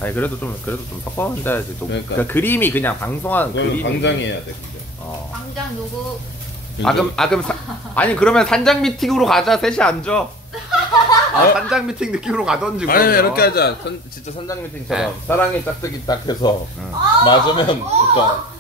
아니, 그래도 좀, 그래도 좀 섞어본다야지. 또. 그러니까. 그러니까 그림이 그냥 방송하는 그림이. 방장이 해야 돼, 근데. 어. 당장 누구? 아, 그럼, 아, 그럼, 사, 아니, 그러면 산장 미팅으로 가자, 셋이 앉아. 아, 산장 미팅 느낌으로 가던지. 아니면 그러면. 이렇게 하자. 선, 진짜 선장 미팅처럼. 네. 사랑이 짝짝이 딱 해서. 응. 맞으면, 일단.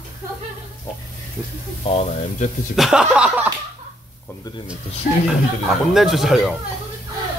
어. 아, 나 MZ 지금. 건드리는 또 흉기 건드리는. 아, 혼내주자요.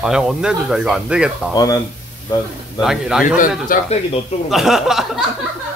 아, 형, 혼내주자. 이거 안 되겠다. 아, 난, 난, 난 랑이- 랑이 일단 혼내주자. 짝짝이 너 쪽으로 가.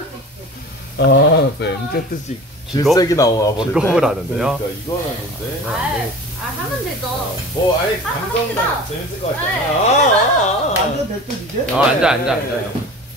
아, 또 MZ식 길색이 나와 버리네. 기겁을 하는데요? 그러니까 이건 아닌데. 아, 하면 되죠. 뭐, 아예 감성만 재밌을 것 같잖아. 아, 아, 아. 앉아도 될듯 이제? 어, 앉아, 앉아, 앉아.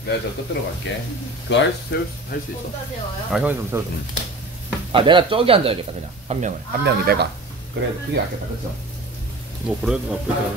내가 저 끝으로 갈게. 그거 할 수, 할수 있어? 어디다 세워요? 아, 형이 좀 세워줘. 아, 내가 저기 앉아야겠다, 그냥. 한 명을. 한 명이 내가. 그래, 그게 낫겠다, 그쵸? 뭐 그래도 나쁘지 않아.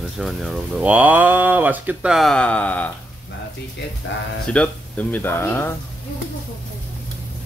잠시만요 여러분들. 와 맛있겠다. 맛있겠다. 지렛입니다.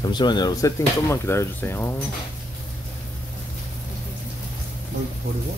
잠시만요, 여러분. 세팅 좀만 기다려주세요. 뭘 버리고?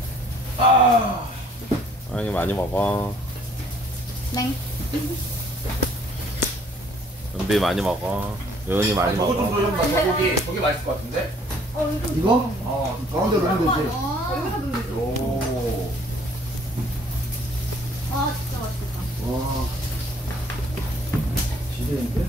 아, 이게 많이 먹어. 네. 은비 많이 먹어. 요은이 많이 저거 좀 먹어. 보여줘. 저고기 저기 맛있을 것 같은데? 이거? 어. 가운데 넣으면 되지. 오. 아 진짜 맛있겠다. 와. 지대인데?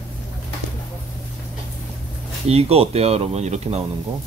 이거 어때요, 여러분? 이렇게 나오는 거?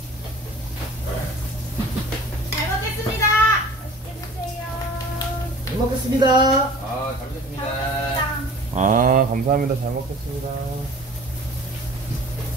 잘 먹겠습니다. 맛있게 드세요. 잘 먹겠습니다. 아, 잘 먹겠습니다. 아, 감사합니다. 잘 먹겠습니다.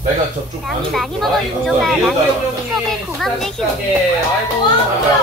내가 저쪽 많이 안으로 많이. 먹어, 저녁에 먹어. 속에 고맙네, 힘. 식사하게. 아이고, 감사합니다.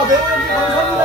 아, 매운 형님 감사합니다.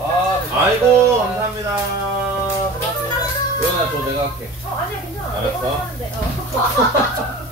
아, 아이고, 감사합니다. 요나 저 내가 할게. 어, 아니야, 괜찮아. 알았어. 어.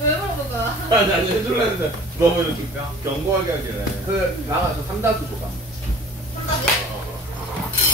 왜 거야? 아니, 아니, 해줄라 했는데 너무 이렇게 견고하게 하길래. 그, 나가 저 삼다수 줘봐.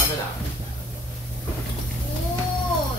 하면 안. 오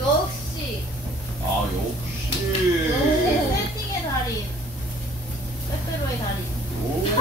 역시 아, 역시. 역시 세팅의 달인. 빼빼로의 달인. 역시.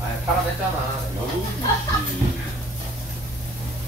아, 팔아냈잖아. 역시.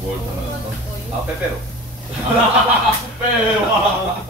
뭘 달았어? 아, 빼빼로. 빼와.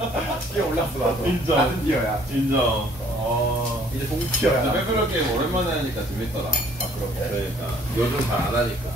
뛰어 올랐어, 나도. 인정. 나는 뛰어야. 인정. 어. 이제 동 근데 뛰어야. 빼빼로 게임 오랜만에 하니까 재밌더라. 아, 그러게. 그러니까. 요즘 잘 안 하니까.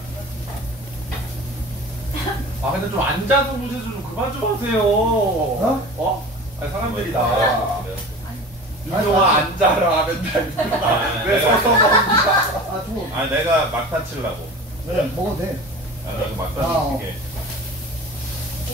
아 근데 좀 앉아서 좀 그만 좀 하세요. 어? 어? 아니 사람들이 아, 다 그래요? 윤종아 앉아라 맨날 아, 왜 내가- 서서 먹냐? 아, 저, 아니, 내가 막타 치려고. 네, 먹어도 돼. 아, 아, 막타 어. 치게.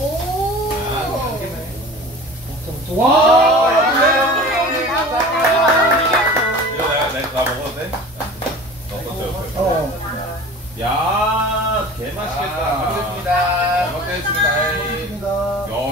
오. 아, 와! 이거 내가, 내가 다 먹어도 돼? 너 것도 옆에. 어. 야, 개 맛있겠다. 아, 잘 먹겠습니다. 먹겠습니다.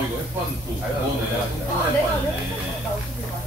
이거 햇반 또 그거네. 아, 왜 햇반이네. 나 어떻게 말해?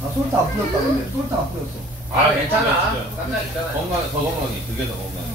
아, 솔트 안 뿌렸다, 근데. 솔트 안 뿌렸어. 아, 괜찮아. 쌈장 있잖아. 건강, 더 건강해. 그게 더 건강해.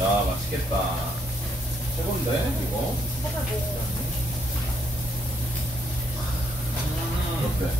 야, 맛있겠다. 최고인데, 이거? 이렇게.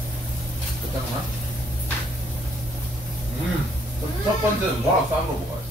잠깐만. 음. 첫- 첫 번째는 워낙 쌈으로 먹어야지.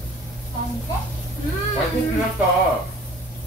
아니, 콩 했다.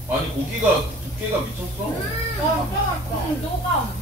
아니, 고기가, 두께가 미쳤어. 음, 노감.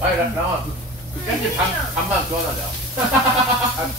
아니, 나, 나, 그, 그 깻잎 반, 반만 교환하자.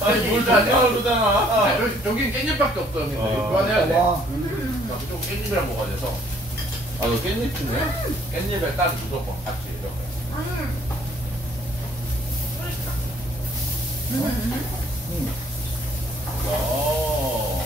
아니, 뭘 장난을 그러잖아. 아, 여기, 여긴 깻잎밖에 없어, 형님. 어. 교환해야 돼. 와. 나 그쪽 깻잎이랑 먹어야 돼서. 아, 너 깻잎 주네? 깻잎에 딱 무조건 같이 이렇게. 어.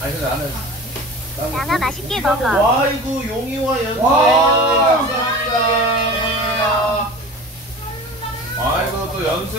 아니, 근데 나는. 나나 맛있게 먹어. 와, 이거 용이와 연수 와. 감사합니다. 아이고, 또 연수,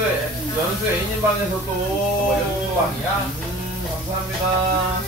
연수 애인님 방에서 또. 연수 방이야? 음, 감사합니다.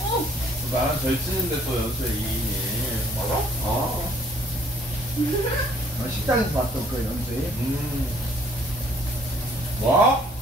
또 나랑 절친인데 또 연수 애인이. 뭐로? 어. 어, 식당에서 봤던 그 연수에. 음. 뭐?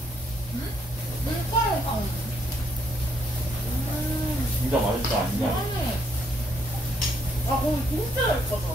진짜 맛있다, 진짜. 아, 거기 진짜 예쁘다.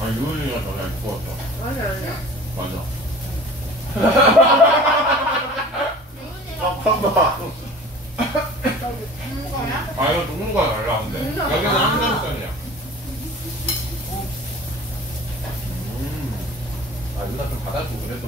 아니, 유은이가 더잘 구웠어. 아니, 아니야. 맞아. 잠깐만. 거야? 아, 이거 누군 거야, 달라, 근데. 여기는 한정선이야. 아, 누나 좀 받아줘, 그래도.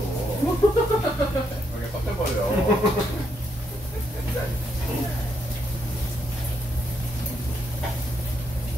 이렇게 껍데버려.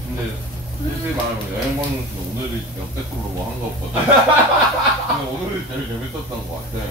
근데 솔직히 말하면 여행 가는 중에 오늘이 역대급으로 뭐 한 거 없거든. 근데 오늘이 제일 재밌었던 것 같아.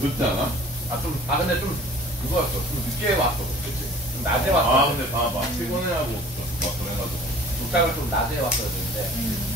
그렇지 않아? 아, 좀, 아, 근데 좀, 그거였어. 좀 늦게 왔어, 그치? 좀 낮에 아 왔어. 근데 다막 피곤해하고 막 그래가지고. 도착을 좀 낮에 왔어야 되는데.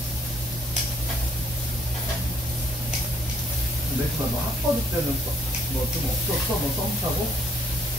근데 너 학버드 때는 뭐 좀 없었어? 뭐 썸 타고?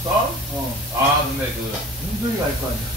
썸? 어. 아 근데 그 은근히 갈거 아니야.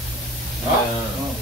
나는 어.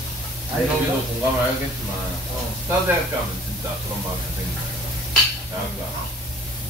민혁이도 공감을 하겠지만 스타 대학교 하면 진짜 그런 마음이 안 생긴 거예요. 대학교 하면.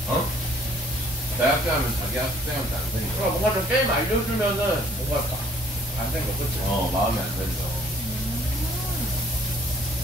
어? 대학교 하면 자기 학생한테 안 생겨. 그러니까 뭔가 좀 게임 알려주면은 뭔가 안 생겨, 그치? 어, 마음이 안 생겨.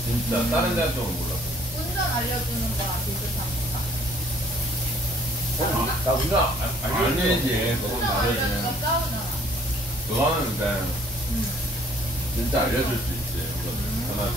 진짜 다른 대학교는 몰랐어. 운전 알려주는 거랑. 어? 나 알려줘. 아니지, 그건 싸우잖아. 그거는 응. 진짜 알려줄 수 있지. 그거는 편하지.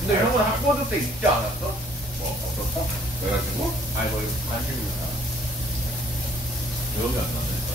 근데 이런 건 학교도 때 있지 않았어? 뭐, 없었어? 그래가지고 아니, 뭐, 관심이 있다. 기억이 안 나네.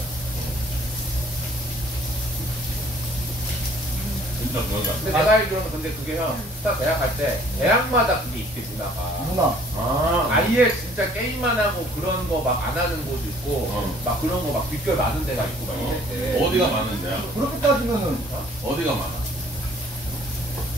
진짜 안 근데 나. 내가 알기로는 근데 그게 형, 스타 대학 갈 때, 대학마다 그게 있대, 문화가. 누나 아, 아예 진짜 게임만 하고 그런 거 막 안 하는 곳도 있고, 어. 막 그런 거막 비결 많은 데가 있고, 막 이럴 때. 어디가 많은데요? 그렇게 따지면은 어디가 많아?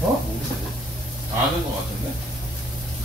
어? 아는 것 같은데?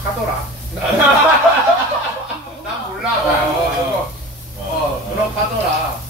카더라. 난 몰라. 나 아. 그거. 어, 그런 카더라. 그래? 근데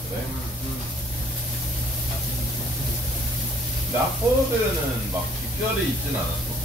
학교들은 막 직결이 있진 않았어.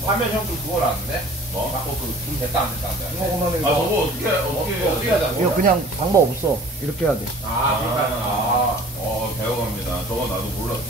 뭐, 하면 형좀 그걸 아는데? 뭐? 아까 그좀 됐다 안 됐다 안 이거 됐다. 보면 아, 이거 저거 어떻게, 어떻게, 어떻게, 어떻게 하자고? 이거 그냥 방법 없어 이렇게 해야 돼 아, 그러니까. 아. 어, 배워갑니다. 저거 나도 몰랐어.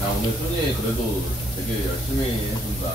나 오늘 순이 그래도 되게 열심히 해준다.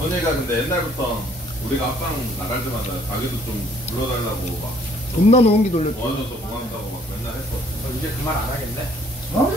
순이가 근데 옛날부터 우리가 합방 나갈 때마다 자기도 좀 불러달라고 막 겁나 노은기 돌렸지 도와줘서 고맙다고 막 맨날 했거든. 너 이제 그 말 안 하겠네? 어?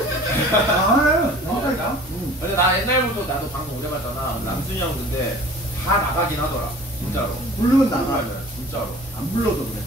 아 그러니까? 응. 근데 나 옛날부터 나도 방송 오래 갔잖아. 남순이 형 근데 다 나가긴 하더라. 진짜로. 부르면 나가 진짜로. 안 불러도 그래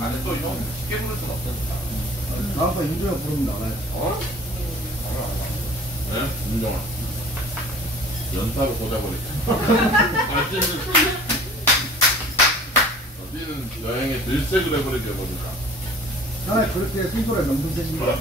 아니 또 형 쉽게 부를 순 없으니까. 다음 번 인조야 부르면 나가요 어? 네? 윤정아. 연타로 꽂아버릴게. 다시는 여행에 들색을 해버릴게, 보니까. 차라리 그렇게 순서를 넘는 셈인 거야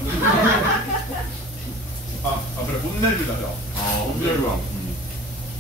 아, 아 그래 혼내주자 형. 아, 홍길왕.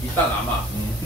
이따 남아. 음.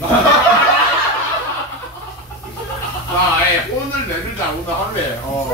나 아예 오늘 내밀자 오늘 하루에. 어.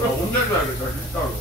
어, 혼내줘야겠다 진짜로.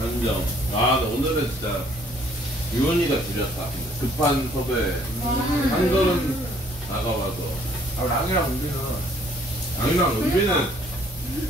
안경. 아, 근데 오늘은 진짜 유원이가 줄였다. 급한 섭외. 한 걸음 나가봐서. 아, 랑이랑 우리는 양이랑 은비는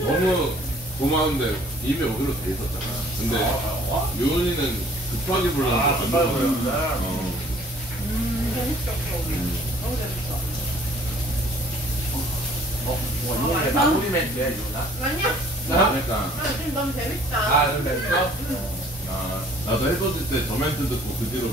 너무 고마운데 이미 오기로 돼 있었잖아. 근데 어? 유원이는 급하게 불렀는데. 아, 안 급하게 불렀어. 불렀네. 어. 어, 뭐 이번에 마무리 멘트야 이거나? 아니야. 그러니까. 아, 지금 너무 재밌다. 아, 그럼 멘트? 아, 나도 해돋일 때저 멘트 듣고 그 뒤로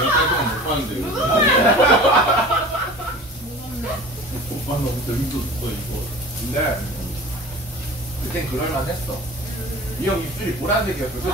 몇달 동안 못 봤는데 이거. 오빠 너무 재밌었어 이거. 근데 그땐 그럴만 했어. 이 형 입술이 보라색이었어. 그치?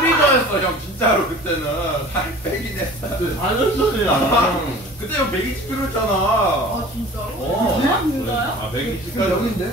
프리저였어 형 진짜로 그때는 살 빼긴 했어. 근데 4년 전이야. 그때 형 120kg였잖아. 아, 진짜로? 어. 그래. 아, 120까지. 지금 여기인데?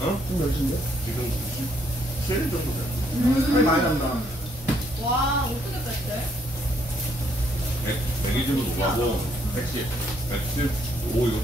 어? 지금 몇인데? 지금 97일 정도 돼. 살이 많이 난다 와, 어떻게 뺐대? 100, 120은 오가고 110, 115 이거.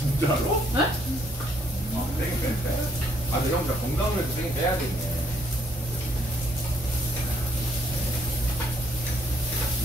진짜로? 네? 아, 땡이 뺐대. 아, 근데 형 진짜 건강을 해서 땡이 빼야겠네.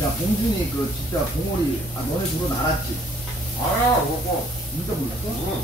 야 봉준이 그 진짜 봉오리 아 너네 둘은 알았지? 아, 그거. 진짜 몰랐어? 응.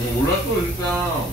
응, 몰랐어, 진짜.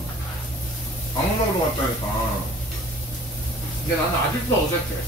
방문하러 갔다니까. 근데 나는 아직도 어색해.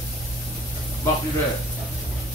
막 이래.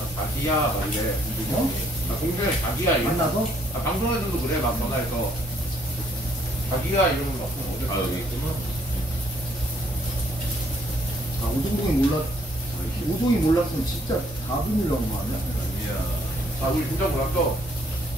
아, 자기야, 막 이래. 어? 아, 공중에 자기야, 이래. 만나서? 아, 방송에서도 그래, 막 전화해서. 자기야, 이러면 막좀 어색해. 아, 여기 있구나. 아 오동동이 몰랐 오동이 몰랐으면 진짜 다 비밀로 한거 아니야? 아니야. 아, 우리 진짜 몰랐어.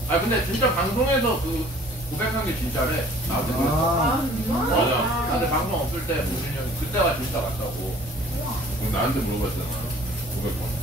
아, 근데 진짜 방송에서 그 고백한 게 진짜래. 그랬어. 아 아, 진짜? 맞아. 나한테 방송 없을 때 보준이 그때가 진짜 맞다고. 그럼 나한테 물어봤잖아. 500번.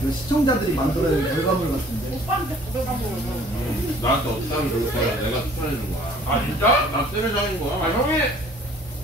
그 시청자들이 만들어낸 결과물 같은데 오빠한테 고백한 거고. 응. 나한테 어떻게 하면 좋을까? 내가 추천해준 거야. 아, 진짜? 나 때려장인 거야. 아, 형이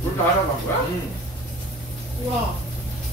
그렇게 하라고 한 거야? 응. 우와,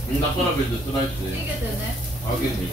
응, 나처럼 이제 쓰라했지. 이게 되네. 하겠니.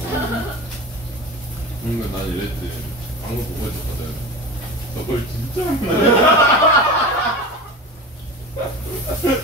그러니까 난 이랬지. 방금 보고 있었거든. 저걸 진짜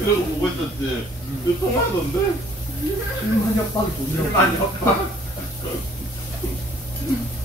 이러고 보고 있었지. 이거 통하던데? 실만 협박이 존나. 실만 협박?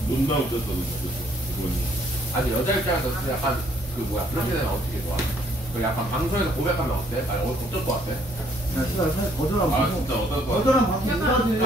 존나 웃겼어. 그거는. 아니 여자 입장에서 그 약간 그 뭐야 그렇게 되면 어떻게 좋아? 그 약간 방송에서 고백하면 어때? 아니 어- 어떨 것 같아? 야, 진짜 사실 거절하면 아, 방송- 진짜 어떨 것 같아? 거절하면 방송 못하지.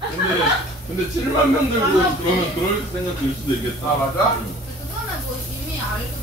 근데, 근데 7만 명 들고 그러면 그럴 생각 들 수도 있겠다. 아, 맞아? 응. 그거는 뭐 이미 알고.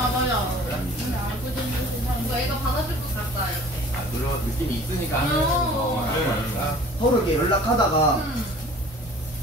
아, 맞아. 이미 알고 지냈으면. 뭔가 얘가 받아줄 것 같다, 이렇게. 아 그런 느낌이 있으니까 하는 어. 거 그래. 서로 이렇게 연락하다가 음,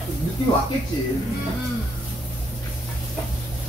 좀 느낌이 왔겠지. 음.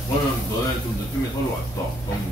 그러면 너네 좀 느낌이 서로 왔어. 그럼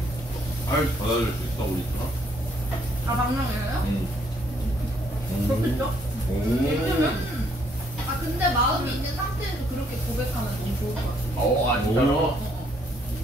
알 받아줄 수 있어, 우리처럼? 아, 방송이에요? 응. 음. 그렇겠죠? 오. 음. 아, 근데 마음이 있는 상태에서 그렇게 고백하면 너무 좋을 것 같아. 어, 아 진짜로? 오. 어, 어.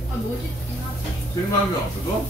아, 하지. 7만 명 앞에서?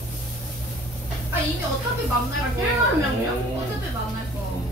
아, 이미 어차피 만날 거. 7만 명이요? 어차피 만날 거. 어.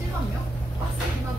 7만 명? 아.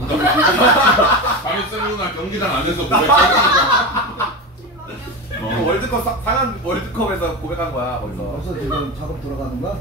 그러니까 밤이 세미나 경기장 안에서 고백하니까. 7만 명? 어. 월드컵 사- 상한 월드컵에서 고백한 거야 거기서. 벌써 지금 작업 들어가는 거야?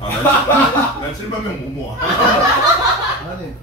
아, 난, 난 7만 명 못 모아. 아니.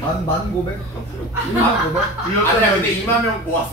만, 만 고백? 1만 고백? 아니야 근데 2만 명 모았어.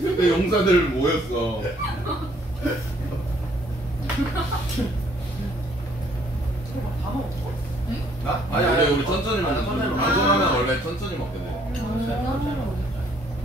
어. 그때 용사들 모였어. 나? 아니, 아니, 우리, 우리 천천히 먹는 천천히 거. 방송하면 원래 천천히 먹게 돼.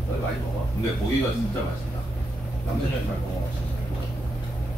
너 많이 먹어. 근데 고기가 진짜 맛있다. 남편이 잘 먹어.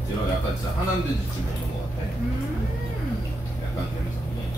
이런 약간 진짜 한한돼지집 먹는 것 같아. 음. 약간 감성이.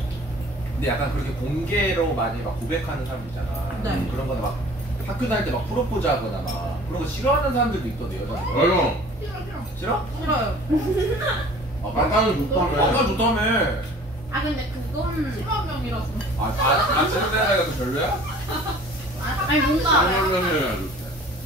근데 약간 그렇게 공개로 많이 막 고백하는 사람 있잖아. 네. 그런 거는 막 학교 다닐 때 막 프로포즈 하거나 막 그런 거 싫어하는 사람들도 있던데 여자들. 맞아. 싫어, 싫어. 싫어? 싫어요. 아, 빵빵이 좋다며. 아까 좋다며. 아, 근데 그건 7만 명이라서. 아, 아, 아, 지금 생각해도 별로야? 아니, 뭔가. 7만 명이야, 좋대.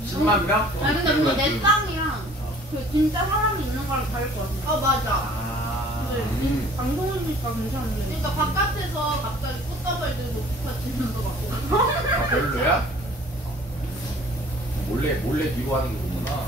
10만 명? 아 근데 뭔가 내 땅이랑 그 진짜 사람이 있는 거랑 다를 것 같아. 어 맞아. 아. 근데 음. 방송이니까 괜찮은데. 그러니까 바깥에서 갑자기 꽃다발 들고 붙여지면서 막. 아, 별로야? 몰래, 몰래 뒤로 하는 게 좋구나.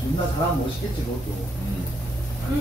존나 잘하면 멋있겠지, 그것도. 음. 해?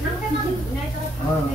상대방이 분야에 따라 아,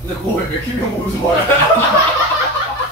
근데 그거 왜 맥히면 보면서 말해?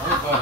그러니까.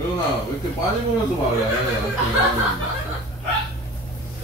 여은아, 왜 이렇게 빠지 보면서 말해? 나한테.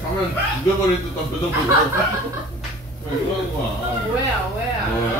하면 죽여버릴 듯한 표정 보고. 왜 이러는 거야? 오해야 오해야. 뭐야?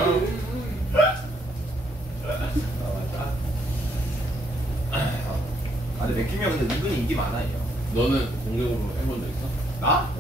아, 근데 맥히면 근데 은근히 인기 많아, 이요 너는 공격으로 해본 적 있어? 나?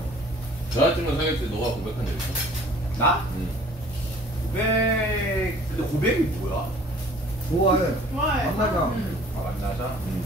여자친구 사귈 때 너가 고백한 적 있어? 나? 응. 고백. 근데 고백이 뭐야? 좋아해. 좋아해. 만나자. 아, 만나자? 응.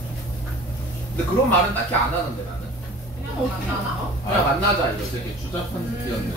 근데 그런 말은 딱히 안 하는데 나는. 그냥 어떻게 하나? 그냥 만나자, 이거. 되게 추잡한 새끼였네.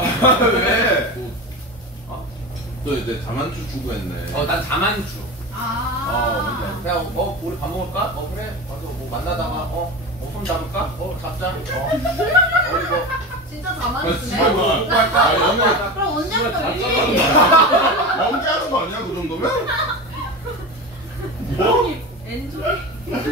왜? 또, 어? 또 이제 자만추 추구했네. 어, 난 자만 추. 어, 아. 뭔지 알지? 그냥, 어, 우리 밥 먹을까? 어, 그래. 가서 뭐 만나다가, 어, 어, 손 잡을까? 어, 잡자. 어, 어, 이거. 진짜 아, 자만추네. 씨발, 뭐, 아, 연애. 그럼 언제 씨발, 거지? 잘 연기하는 거 아니야, 그 정도면? 뭐? 엔조이.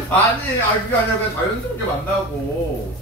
아니, 아, 그게 아니라 그냥 자연스럽게 만나고.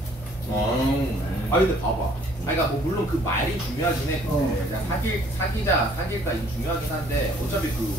아, 아, 근데 봐봐. 아, 그러니까 뭐 물론 그 말이 중요하긴 해. 근데 어. 그냥 사기, 사귀자, 사귈까 이 중요하긴 한데 어차피 그,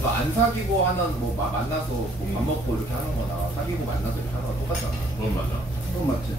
그안 사귀고 하는 뭐 마- 만나서 뭐 밥 먹고 이렇게 하는 거나 사귀고 만나서 이렇게 하는 거랑 똑같잖아. 그건 맞아. 그건 맞지.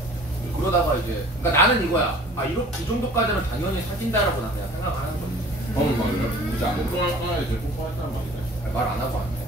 그러다가 이제, 그러니까 나는 이거야. 아, 이렇, 이 정도까지는 당연히 사귄다라고 난 그냥 생각을 하는 거지. 그건 말이야. 그지 않아? 뽀뽀할 거야, 이제 뽀뽀했단 말이네. 말안 하고 하네.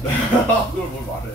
그걸 뭘 말해.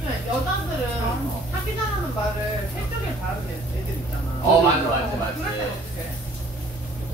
네, 여자들은 사귀자는 말을 셋쪽에 다른 애들 있잖아. 어, 맞아. 그럴 때 어떻게?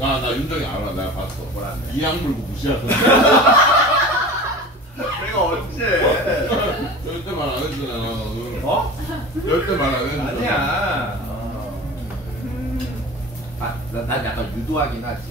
아, 나 윤정이 알아. 내가 봤어. 뭐라는데? 이양 물고 무시하던데. 내가 언제? 절대 말안 해주잖아, 너는. 어? 절대 말안 해주잖아. 아니야. 아, 난, 난 약간 유도하긴 하지.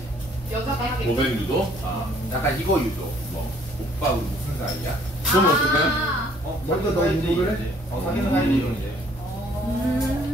여자가 하기. 고백 유도? 아, 약간 이거 유도. 뭐. 오빠 우리 무슨 사이야? 그럼 어떡해? 아. 어, 먼저 너 유도를 이제. 어, 사귀는 사이지 이런 이제. 음.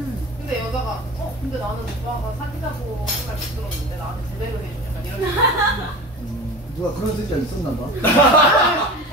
근데 여자가 어 근데 나는 오빠가 사귀자고 정말 부끄러웠는데 나한테 제대로 해줘 약간 이런 누가 그런 새끼가 있었나 봐.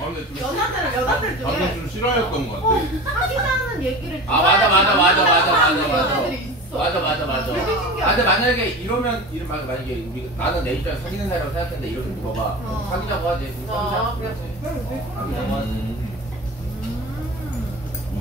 아, 근데 좀 여자들 여자들 방금 중에 좀 싫어했던 것어 같아. 사귀자는 얘기를 아 맞아 맞아 맞아 맞아 맞아 맞아 여자들이 있어. 맞아 맞아 맞아 되게 신기하다. 아 근데 만약에 이러면 이런 만- 만약에 우리 나는 내 입장에 사귀는 사람이라고 생각했는데 이렇게 물어봐 어. 사귀자고 하지 아, 사귀자 그래. 그래, 왜 아, 그러냐. 그러면 음.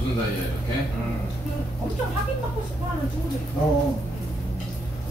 무슨 사이에 이렇게? 음그 엄청 확인 받고 싶어하는 친구들이 있어. 어.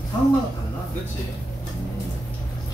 상황마다 달라. 그렇지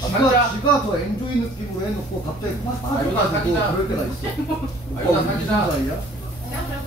아, 지가, 사귀자. 지가 더 엔조이 느낌으로 해놓고 갑자기 막 아, 이거 빠져가지고 사귀자. 그럴 때가 있어. 아 이거 무슨 사귀자 사이야?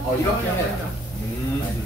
어 이렇게 해 음.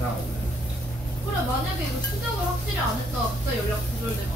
그래 만약에 이거 시작을 확실히 안 했다 갑자기 연락 두절되면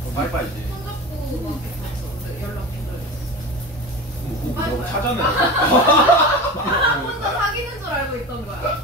그럼 빨리 빨리지 손잡고 막 이렇게 연락 뭐, 너무 차잖아 혼 자 사귀는 줄 알고 있던 거야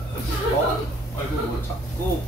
어? 아니 그뭐 자꾸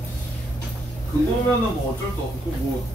그거면은 뭐 어쩔 수 없고 뭐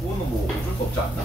그거는 뭐 어쩔 수 없지 않나?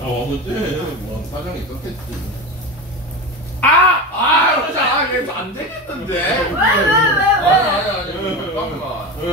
어, 그치. 뭐 사정이 있었겠지. 아! 아! 진짜 아, 이거 안 되겠는데? 아니 아니 아니 잠깐만 왜?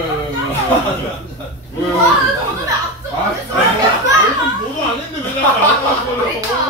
아, 왜 뭐도 안 했는데 왜 자꾸 안 하는 거야?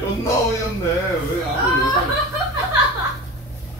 존나 어이없네. 왜 버려?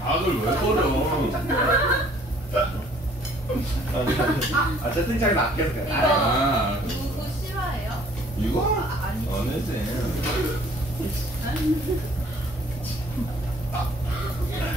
악을 왜 버려? 아 채팅창에 낚여서 그래 아, 누구 싫어해요? 이거? 아, 아니 아니지.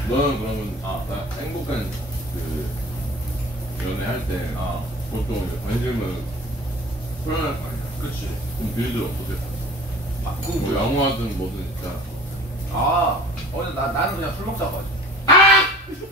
너는 그러면 어. 나 행복한 그 연애할 때 어. 보통 이제 관심을 표현할 거 아니야? 그치 그럼 빌드를 어떻게 해? 아, 그뭐 영화든 뭐든 있잖아. 아 어제 나, 나는 그냥 술 먹자고 하지 진짜.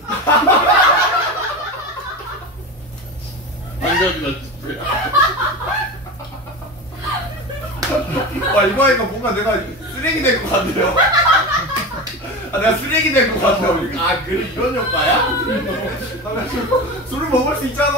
와 이거 하니까 뭔가 내가 쓰레기 될 것 같네요 아 내가 쓰레기 될 것 같아요 아 그래 이런 효과야? 나 술- 술을 먹을 수 있잖아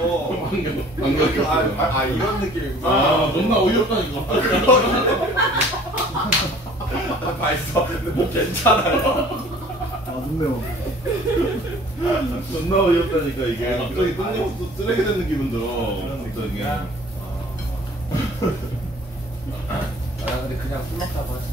어. 방금 아, 아, 아 이런 느낌이구나 아, 존나 어이없다니까. 아, 맛있어. 근데 뭐 괜찮아요. 아, 눈 매워. 존나 어이없다니까 이게. 아, 갑자기 뜬금없어 쓰레기 되는 기분 들어. 그런 갑자기. 느낌이야? 아, 근데 그냥 술 먹자고 하지.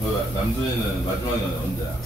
음너 나- 남준이는 마지막 연애 언제야?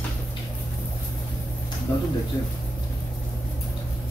나좀 됐지.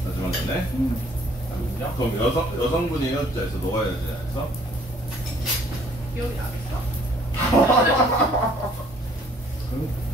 마지막 연애? 음. 남준이요? 그럼 여성 여성분이 헤어져서 너가 헤어져서? 기억이 안 나. 그럼.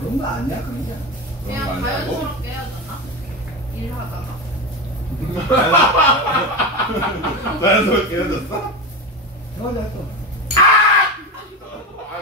그런 거 아니야, 그런 거 그냥 아니라고? 자연스럽게 해야 되나? 일하다가 자연스럽게 헤어졌어? 대화를 했어. 아,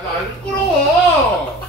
나안 시끄러워.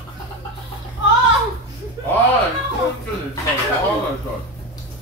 아, 진짜. 아, 진짜.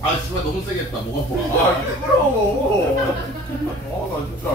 아, 씨발 너무 세겠다. 목 아파. 아, 시끄러워. 아, 나 진짜.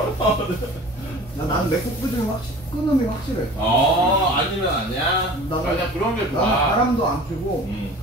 야, 나는 맥북 부지는 확실, 끊음이 확실해. 어, 아니면 아니야. 나는, 아니야, 그런 게 나는 좋아. 바람도 안 피고, 음,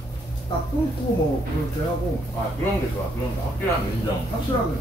딱 끊고 뭐, 그렇게 하고, 아, 그런 게 좋아. 그런 거. 확실한 게 인정. 확실하게.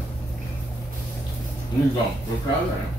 인정. 그렇게 하네.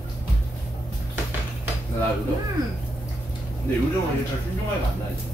나 요즘. 근데 요즘은 이렇게 신중하게 만나야지.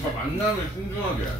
그러니까 만나면 신중하게 해야 돼.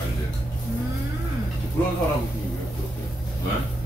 알지? 음 그런 사람이 왜 그렇게. 왜?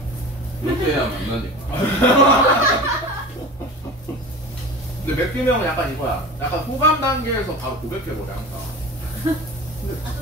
그렇게 해야 만나니까. 근데 맥주명은 약간 이거야. 약간 호감 단계에서 바로 고백해버려, 항상.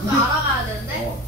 좀더 알아가야 되는데 어.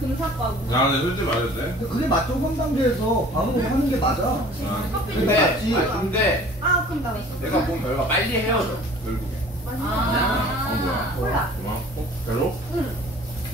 금사과고. 나 근데 솔직히 말해도 돼? 근데 그게 맞죠? 건 단계에서 바로 하는 게 맞아. 아, 커피 근데 근데, 맞지. 아니, 근데 아 그럼 나 내가 본 결과 빨리 헤어져, 결국에. 아 어, 뭐야? 고마워. 어? 별로? 응.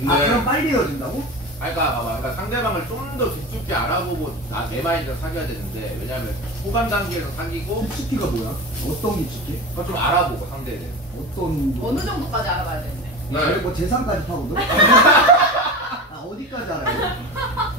아, 근데 그럼 빨리 헤어진다고? 그러니까, 봐봐. 그러니까 상대방을 좀 더 깊숙이 알아보고 나 내 마인드로 사귀어야 되는데 왜냐면 호감 단계에서 사귀고 힙스티가 뭐야? 어떤 힙스티? 그걸 좀 알아보고 상대에 대해서. 어떤. 뭐- 어느 정도까지 알아봐야 되는데 그래, 네. 뭐 재산까지 파거든? 아, 어디까지 알아요?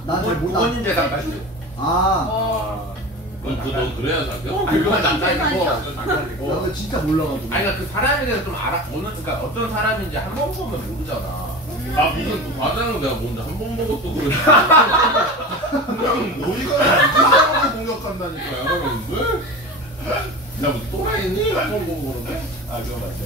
난잘 부모- 몰라. 부모님 재산까지. 아, 어 너, 너, 너 그래야 사겨? 그건 장난이고, 그건 장난이고. 나 그거 진짜 몰라가지고. 아니, 그러니까 그 사람에 대해서 좀 알아, 어느, 그러니까 어떤 사람인지 한 번 보면 모르잖아. 아 무슨 그 과장은 내가 뭔데 한 번 먹었어 그래 그냥 모니가 이상하게 공격한다니까 야 왜? 야뭐 또라이니? 한번 보고 그러네? 아, 그건 맞죠.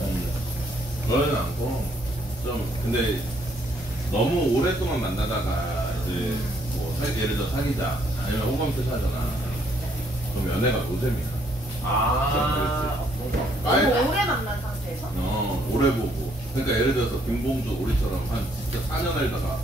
너는 않고 좀 근데 너무 오랫동안 만나다가 이제 뭐 사- 예를 들어 사귀자 아니면 호감 퇴사하잖아. 그럼 연애가 노잼이야. 아, 빨- 너무 오래 상태 어, 오래 보고. 그러니까 예를 들어서 김봉주 우리처럼 한 진짜 4년 살다가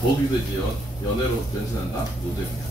거기서 이제 연, 연애로 변신한다? 노잼이야.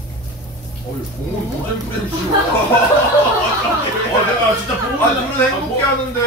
어이 공은 도전 프레임이시오. 어 내가 진짜 공을 아니, 부르는 행복해 하는데.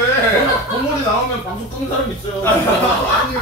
공원이 나오면 방송 끄는 사람 있어요. 아니 왜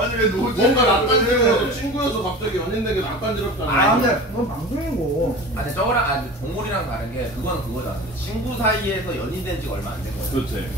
아니 왜 노잼? 뭔가 낯간지러워서 친구여서 갑자기 연인 되게 낯간지럽잖아. 아 근데 그건 방송이고 아니 저거랑 아니 동물이랑 다른 게 그거는 그거잖아. 친구 사이에서 연인 된 지가 얼마 안 된 거야. 그렇지.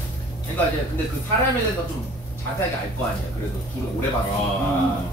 그러니까 이제 근데 그 사람에 대해서 좀 자세하게 알 거 아니야. 그래도 둘을 오래 봤으니까. 아.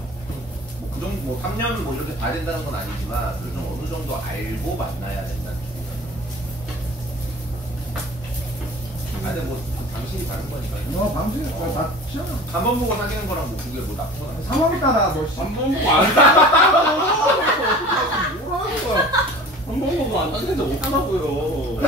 뭐그 정도 뭐 3년 뭐 이렇게 봐야 된다는 건 아니지만 그래도 좀 어느 정도 알고 만나야 된다는 거. 아니 뭐 당신이 다른 거니까. 너 방송이 다 치잖아 한번 보고 사귀는 거랑 뭐 그게 뭐 나쁜 건 아니야. 상황에 따라 뭐 씨. 한번 보고 안 산다고! 뭐라는 거야? 한번 보고 안 산다는데 못하다고요.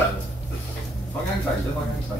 성향 차이죠 성향 차이.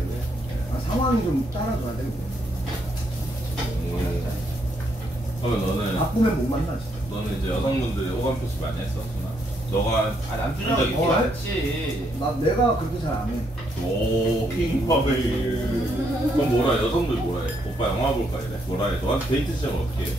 아, 상황이 좀 따라줘야 돼 그러면 너는, 바꾸면 못 만나 진짜 너는 이제 여성분들이 호감 표시 많이 했어, 순아? 너가, 아 남준형 인기 어, 많지. 나 내가 그렇게 잘 안 해 오, 킹파베일. 그럼 뭐라 해? 여성들 뭐라 해? 오빠 영화 볼까 이래? 뭐라 해? 너한테 데이트 시작을 어떻게 해?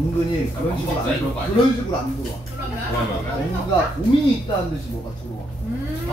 은근히 그런 아, 식으로 안 들어와? 그런 식으로 안 들어와 그러면, 뭔가 고민이 있다는 듯이 뭐가 들어와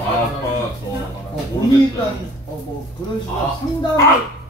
아, 아빠, 저, 어, 고민이 있다는 어 뭐 그런 식으로 아. 상담을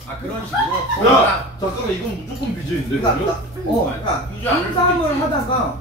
아 그런 식으로. 야! 잠깐만, 이건 무조건 비즈인데, 그러니까? 나, 어 그러니까 상담을. 하다가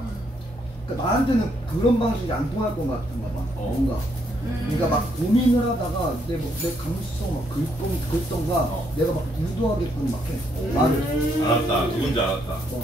그러니까 나한테는 그런 방식이 안 통할 것 같은가 봐 어. 뭔가 그러니까 막 고민을 하다가 내, 뭐, 내 감수성 막 긁던, 긁던가 어. 내가 막 유도하게끔 막해 말을 알았다, 누군지 알았다. 어.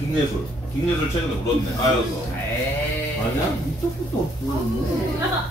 김예술. 김예술 최근에 울었네. 에이. 아니야? 끝도 없고 뭐.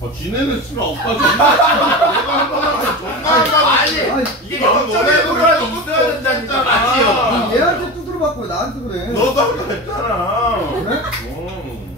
아, 지네는 씨발 오빠 존나 내가 한 번만 존나 아니 아니, 이게 불안이 너무 있어야 된다니까. 맞지요. 얘한테 두드려 받고 왜 나한테 그래 너도 아까 했잖아. 그래? 음.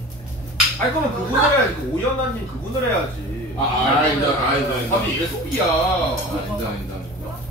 아니 그러면 그분을 해야지 그 오연아님 그분을 해야지 아, 아, 인정, 아, 인정, 인정. 아니 이게 속이야 아, 인정, 인정.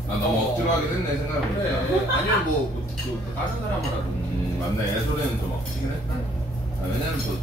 나 너무 억지로 하긴 했네, 생각해보니까. 그래 아니면 뭐그 다른 사람을 하든 음, 맞네. 애소리는 좀 억지긴 했다. 아, 왜냐면 또,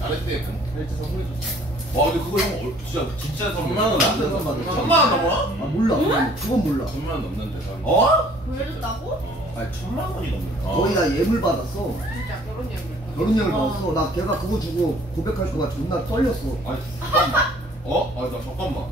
나를 때 벨트 선물해 줬어. 와 근데 그거 형 얼- 진짜 진짜 천만 원 남자 넘는 선물. 천만 원 넘어? 아 몰라 그건 몰라 천만 원 넘는데, 산. 어? 보여줬다고? 어. 아니 천만 원이 넘는 어. 거의 나 예물 받았어 진짜 결혼 얘기. 결혼식을 받았어 나 걔가 그거 주고 고백할 거가 존나 떨렸어 아니 잠깐만 어? 아 나 잠깐만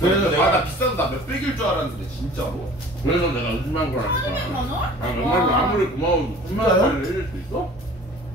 그래서 내가- 비싸도 나 몇백일 줄 알았는데 진짜로? 그래서 내가 의심한 거라니까. 300만 원? 아, 정말 아무리 고마워도 10만 원짜리를 해줄 수 있어?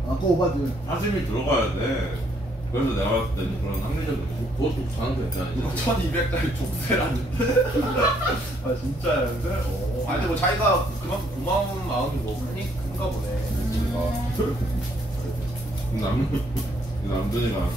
아 그거 오빠들 사심이 들어가야 돼. 그래서 내가 봤을 때는 그런 합리적으로 그것도 가능성이 있잖아. 이거 1200짜리 족쇄라는데? 아 진짜였는데? 어. 아니 근데 뭐 자기가 그만큼 고마운 마음이 뭐 크니 큰가 보네 남, 남준이가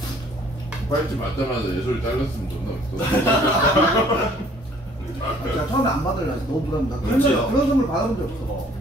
빨지 맞자마자 예솔이 잘렸으면 존나 웃겨. 제가 처음에 안 받을라 했어 너무 부담다 그런, 그렇지. 선- 그런 선물 받아본 적 없어 어.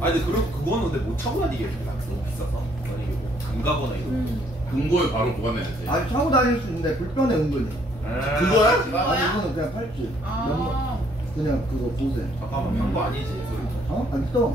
아니 근데 그런 그거는 근데 못 차고 다니겠다 너무 비싸서 아니 뭐 감가거나 이런 거 금고에 바로 보관해야지. 아니 차고 다닐 수 있는데 불편해 은근히 그거야? 아니 이거는 그냥 팔찌 면- 아. 그냥 그거 보세 잠깐만 한거 아니지 소리 어? 아 있어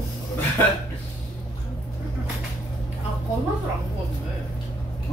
아, 버섯을 안 구웠네.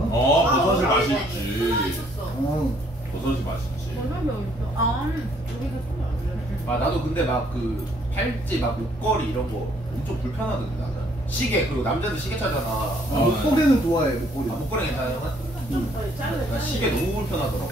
어? 어, 아, 버섯이 아, 맛있지. 있었어. 어. 버섯이 맛있지. 버섯이 어딨어? 아, 안 돼. 아 나도 근데 막 그 팔찌 막 목걸이 이런 거 엄청 불편하던데 나는 시계 그리고 남자들 시계 차잖아 아, 아, 목걸이는 좋아해 목걸이 목걸이 괜찮아요? 자르. 나 시계 너무 불편하더라고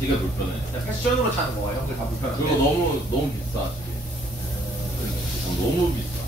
되게 불편해. 그냥 패션으로 차는 거야 형들 다 불편하고 그거 너무, 너무 비싸, 지금. 어, 너무 비싸.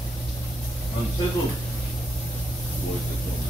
한 최소, 뭐 있겠어.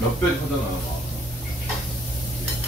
몇배 하잖아, 막.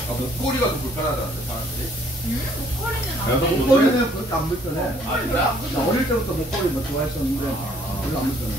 아 목걸이가 더 불편하다는데 사람들이 음, 목걸이는 안 여성 돼. 목걸이는 그렇게 안 불편해 아 진짜? 나 어릴 때부터 목걸이 뭐 좋아했었는데 별로 안 불편해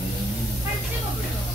음, 팔찌가 불편하다.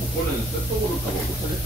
목걸이는 쇠떡으로 가고 못하겠어.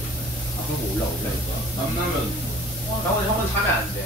아 올라오네 그러니까. 땀나면, 형은 형은 사면 안돼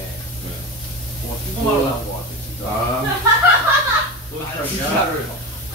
네. 와 수고마로 나온 거 같아 진짜 아. 아, 진짜를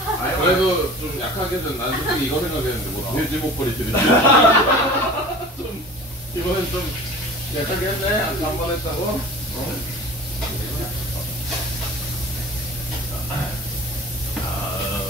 아니, 그래도 좀 약하게는 난 솔직히 이거 생각했는데 뭐 돼지 목걸이 들이 좀 이거는 좀 약하게 했네 아까 한번 했다고 어? 아,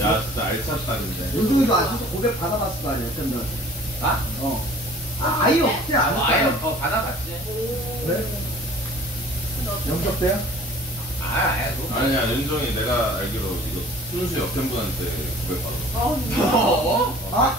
야 진짜 알찼다 근데 윤종이도 아직도 고백 받아봤을 거 아니야, 쌤들. 나? 어. 아, 아예 없지 어, 아예? 어 받아봤지. 그래? 영접돼요? 아 아예 너. 아니야 윤종이 내가 알기로 이거 순수 역행분한테 고백 받았어 어?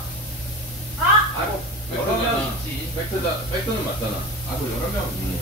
아, 아이고 여러 명 있지. 팩트다 팩트는 맞잖아 아이고 여러 명. 음.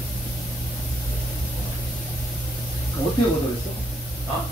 그럼 어떻게 거절했어? 어?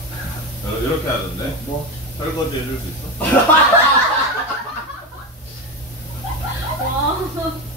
어, 이렇게 하던데 뭐? 설거지 해줄 수 있어?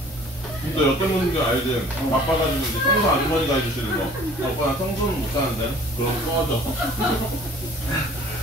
너 역행 보는 게 알지? 바빠가지고 이제 청소 아주머니가 해주시는 거 오빠 나 청소는 못 하는데? 그럼 꺼져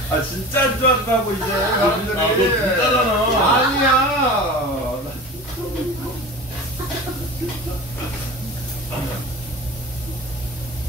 아 진짜 좋아한다고 이제 사람들이. 아, 너 진짜잖아. 아니야.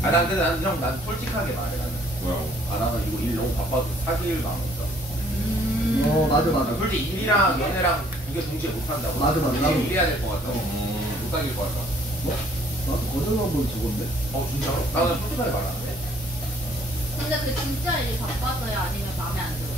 아, 난 근데 난, 형, 난 솔직하게 말해, 나는. 뭐라고? 아, 나는 이거 일 너무 바빠서 사귈 마음 없다. 어, 맞아, 맞아. 솔직히 일이랑 연애랑 이게 동시에 못 한다고. 맞아, 맞아. 나도. 일해야 될 것 같아. 음. 못 사귈 것 같아. 나도 거절한 번 적었는데. 어, 진짜로? 나는 솔직하게 말하는데. 근데 그 진짜 일이 바빠서야 아니면 마음에 안 들어?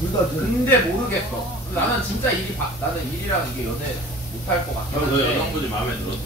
둘다 그, 근데 모르겠어. 나는 진짜 일이 바, 나는 일이랑 이게 연애 못할것 그럼 너. 여성분이 마음에 들었어?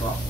어,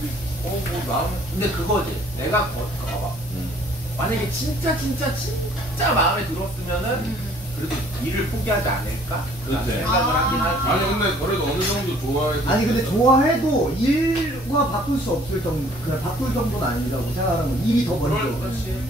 뭐, 마음. 근데 그거지. 내가, 거, 봐봐. 응. 만약에 진짜, 진짜, 진짜 마음에 들었으면은, 음. 그래도 일을 포기하지 않을까? 라는 그치. 생각을 하긴 하지. 아니 근데 그래도 어느 정도 좋아해서 아니 근데 좋아해도 일과 바꿀 수 없을 정도, 그냥 바꿀 정도는 아니라고 생각하는 건 일이 더 먼저. 그럴 그렇지.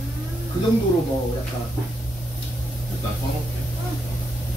그 정도로 뭐 약간 일단 써놓게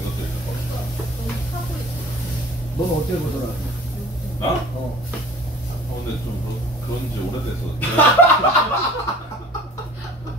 이것도 일단 있어. 넌 어떻게 거절하냐? 나? 어. 어, 근데 좀 그런, 그런 지 오래돼서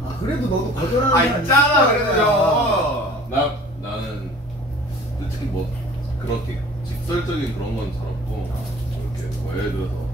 아 그래도 너도 거절하는 아, 있잖아, 거야. 그래도요. 나, 나는 솔직히 뭐 그렇게 직설적인 그런 건 잘 없고 이렇게 뭐 예를 들어서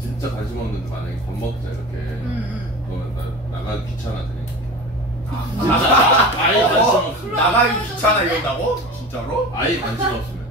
진짜 관심 없는데 만약에 밥 먹자 이렇게 음, 그러면 나 나가기 귀찮아지니까 나가, 아예 관심 없으면 나가기 귀찮아 이런다고? 진짜로? 아예 관심 없으면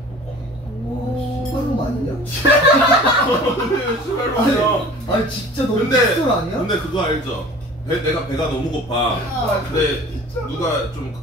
시발놈 아니냐? 왜 수발로 아니, 냐 아니 진짜 너무 근데 아니야? 근데 그거 알죠? 배, 내가 배가 너무 고파. 어. 근데 누가 좀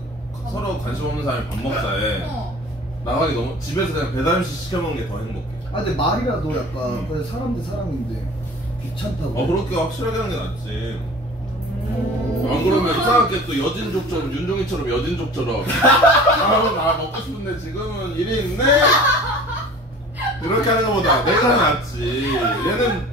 서로 관심 없는 사람이 밥 먹자에 어. 나가기 너무 집에서 그냥 배달 음식 시켜 먹는 게 더 행복해. 아 근데 말이라도 약간 음. 그래 사람 대 사람인데 귀찮다고. 어 그렇게 확실하게 하는 게 낫지. 안 그러면 이상하게 또 여진족처럼 윤종이처럼 여진족처럼 아, 나 먹고 싶은데 지금은 일이 있네. 이렇게 하는 것보다 내가 낫지. 얘는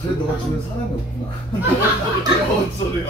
그래 너가 주변 사람이 없구나. 내가 뭔 소리야.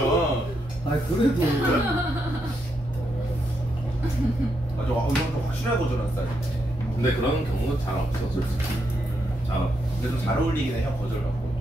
아 그래도 아, 저 이건 좀 확실하게 거절한 스타일이지. 근데 그런 경우는 잘 없어 솔직히. 잘 없어. 그래도 잘 어울리긴 해, 형 거절하고.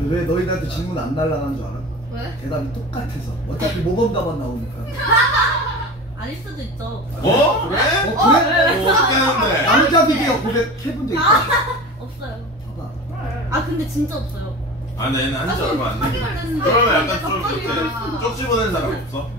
왜 너희들한테 질문 안 달라는 줄 알아? 왜? 대답이 똑같아서 어차피 모범답안 나오니까. 아닐 수도 있죠. 어? 그래? 어 그래? 어, 어떻게 하는데? 남자 비디오 고백해본 적 있어? 없어요. 봐봐. 아 근데 진짜 없어요. 아, 나 얘는 한지 얼마 안 돼. 그러면 약간 좀 이렇게 쪽 집어낸 사람 없어?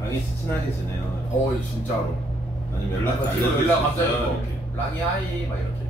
아니, 친하게 지내요. 어, 진짜로. 아니면 연락 나 지금 연락 갑자기? 뭐. 랑이 하이, 막 이렇게.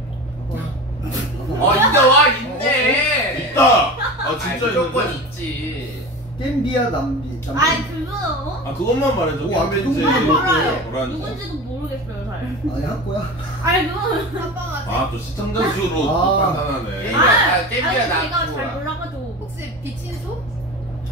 어, 있다, 와, 있네. 있다! 아, 아니, 진짜 무조건 있는데? 있지. 겜비야 남비. 남비. 아이 그거 아, 그것만 말해줘. 오, 아. 그건 몰라요. 뭐라는지. 누군지도 모르겠어요 잘. 아니 한 거야? 아니 그거는 아빠가 아, 또 시청자 수로 아. 판단하네. 게임이야, 아, 아, 게임이야, 아니 나 제가 잘. 몰라가지고. 혹시 비친소?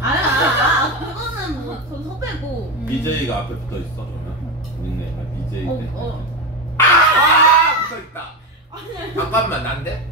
아니 아니 아 그거는 뭐저 섭외고. BJ가 앞에 붙어 있어, 그러면? 닉네임, 아, BJ. 어 어. 아, 붙어있다. 잠깐만, 난데?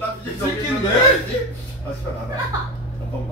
나 이제 새끼인데? 아 씨발 나다. 잠깐만.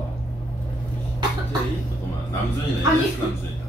BJ? 잠깐만, 남순이네. 아니. yes 남순이다.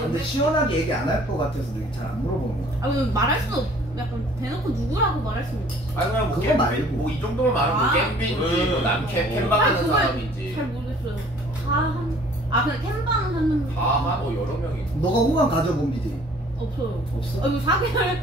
근데 시원하게 얘기 안 할 것 같아서 내가 잘 안 물어보는 거야. 아 근데 말할 수도 없. 약간 대놓고 누구라고 말할 수 없어. 아니, 그냥 뭐, 그거 겜, 말고. 뭐, 이 정도만 말하면 뭐, 아. 그래. 뭐, 남캠, 어. 캠방 아 하는 그걸 사람인지. 잘 모르겠어요. 다 한. 아 그냥 캠방은 하는. 다, 한, 뭐, 여러 명이. 너가 호감 가져본 비디 없어요. 없어? 아 이거 사기를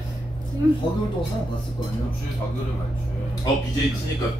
지금. 4개월 동안 사람 봤을 거 아니야? 주에 사교를 많지. 어, BJ 치니까.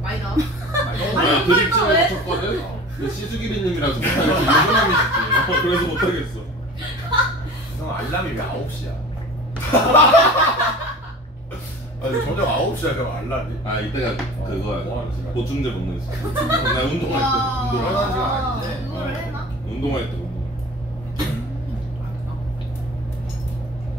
많이 나. 아니, 야, 드립 오빠 왜? 거 쳤거든? 그 시수기리님이라서 못하겠어. 유부남이시지. 그래서 못하겠어. 형, 알람이 왜 9시야? 아니, 저녁 9시야, 그럼 알람이? 아, 이때가 그거야. 뭐 하는 시간? 보충제 먹는 시간. 나 운동할 때. 와. 운동할 때. 아니지? 운동을 해나? 운동 운동할 때 운동.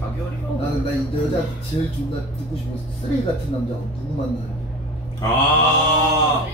4개월이면 나는 나이 여자 제일 존나 듣고 싶어 쓰레기 같은 남자 누구 만나는 아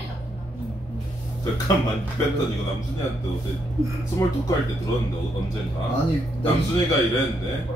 잠깐만 그랬던 이거 남순이한테 어제 스몰 토크 할 때 들었는데 어- 언젠가 아니 나 남순이가 이랬는데 뭐?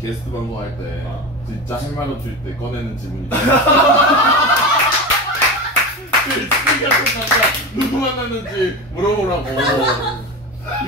게스트 방송 할때 진짜 할말 없을 때 꺼내는 질문이 쓰레기 같은 남자 누구 만났는지 물어보라고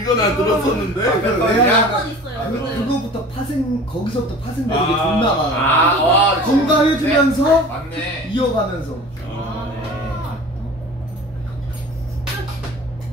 이거 나 들었었는데 아, 그 왜냐면 한번 있어요. 그, 네. 그거부터 파생 거기서부터 파생되는 게 아. 존나 많아 아, 와, 건강해지면서 맞네. 이어가면서 아.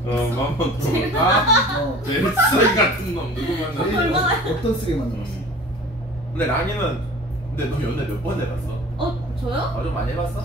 어, 한번 들어볼까? 어. 제일 쓰레기 같은 놈 누구 만났어? 어- 어떤 쓰레기 만나봤어? 근데 랑이는 근데 너 연애 몇 번 해봤어? 어 저요? 아, 좀 많이 해봤어?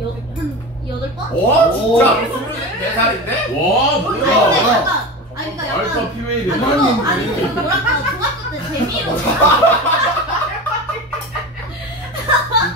여, 한 여덟 번? 오, 진짜? 오. 24살인데? 와 아니 뭐야 근데 약간 아니 그러니까 알파 약간 피메일이 아니 그거 아니 그 뭐랄까 중학교 때 재미로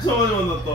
진짜 많이 만났다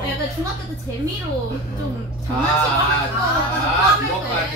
아니, 약간 중학교 때 재미로 좀 장난치고 아, 하는 거 아, 약간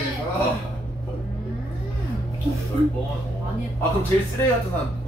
열 번. 많이 했다. 아, 그럼 제일 쓰레기 같은 사람?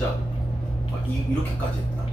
진짜. 아, 이, 이렇게까지 했다.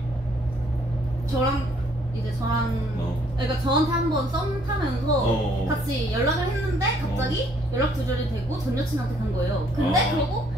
저랑 이제 저랑 어. 그러니까 저한테 한번 썸 타면서 어. 같이 연락을 했는데 갑자기 연락 두절이 되고 전 여친한테 간 거예요. 근데 어. 그러고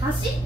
다시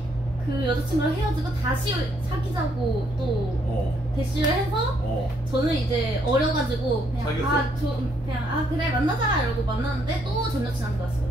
그 여자친구랑 헤어지고 다시 사귀자고 또 어. 대시를 해서 어. 저는 이제 어려가지고 그냥 사귀었어? 아, 저, 그냥 아 그래 만나자 이러고 만났는데 또 전 여친한테 갔어요.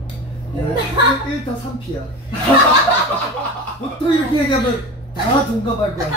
1타 3피야 보통 이렇게 얘기하면 다 동감할 거야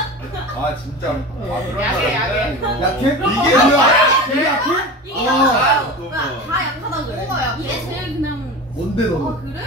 아, 진짜. 아, 그런 약해, 약해. 약해? 이게 뭐야? 이게 약해? 이게 어. 약하요. 그거. 그러니까 다 약하다 그래. 뭐가 약해? 이게 제일 그냥 뭔데 아 너는? 그래?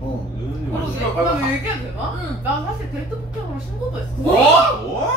어 은은이 그러게. 나왜 얘기해도 되나? 응. 나 사실 데이트 폭행으로 신고도 했어. 와? 와?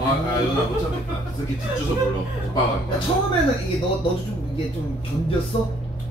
아, 아, 누나 못 참겠다. 그 새끼 뒷주소 몰라. 오빠가. 야, 처음에는 이게 너 너도 좀 이게 좀 견뎠어?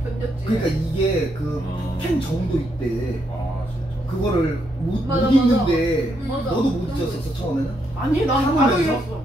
견뎠지. 그러니까 이게 그 어. 폭행 정도 있대 아, 진짜. 그거를 못, 맞아, 못 맞아. 잊는데 응. 맞아. 너도 못 잊었었어 처음에는? 아니, 난 바로? 이랬어.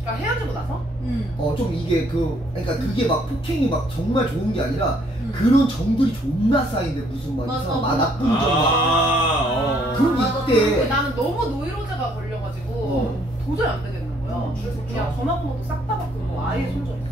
그러니까 헤어지고 나서? 응. 어 좀 이게 그 그러니까 그게 막 폭행이 막 정말 좋은 게 아니라 응. 그런 정들이 존나 쌓인데 무슨 막 맞아, 이상 막 맞아. 나쁜 점 막. 아, 어. 그런 게 맞아. 있대. 근데 나는 너무 노이로제가 걸려가지고 어. 도저히 안 되겠는 거야. 음, 그래서 진짜? 그냥 전화번호도 싹 다 바꾸고 아예 손절했어.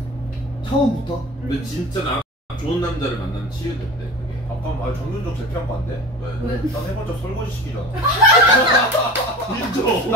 처음부터? 근데 진짜 나 좋은 남자를 만나면 치유된대, 그게. 잠깐만, 아, 대표한 거안 돼? 왜? 난 해본적 설거지 시키잖아. 인정.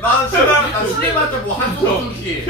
난 신랑, 난 신랑한테 뭐 한송 쿠키.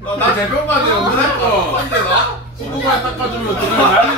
나, 나 대표한테 연근할 거. 한대 나? 수고가 닦아주면 그냥 난리.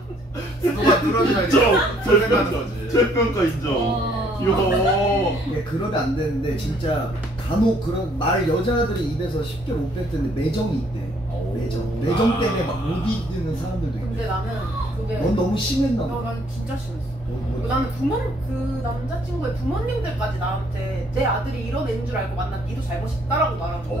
누가 늘어지면 이제 인정. 최평가 인정. 어. 이거. 예, 그러면 안 되는데 진짜 간혹 그런 말 여자들이 입에서 쉽게 못 뱉는데 매정이 있대 오. 매정 매정 때문에 막 아. 못 잊는 사람들도 근데 있대 나는 그게 넌 너무 심했나 나, 봐 나는 진짜 심했어. 뭐, 그리고 나는 부모 그 남자친구의 부모님들까지 나한테 내 아들이 이런 애인 줄 알고 만난 니도 잘못 있다라고 말하는 거야.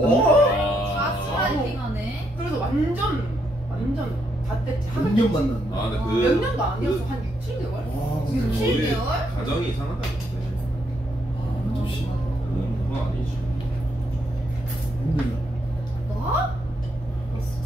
오. 가스라이팅하네. 그래서 완전 완전 닷됐지. 몇년 만났는데 아, 근데 몇 그. 년도 아니었어. 한 6, 7개월? 와 우리 진짜 칠 개월? 가정이 이상하다. 근데. 아, 좀 심하다 음, 그건 아니지. 힘들다 나?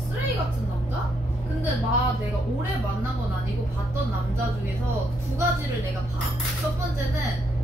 쓰레기 같은 남자? 근데 나 내가 오래 만난 건 아니고 봤던 남자 중에서 두 가지를 내가 봐. 첫 번째는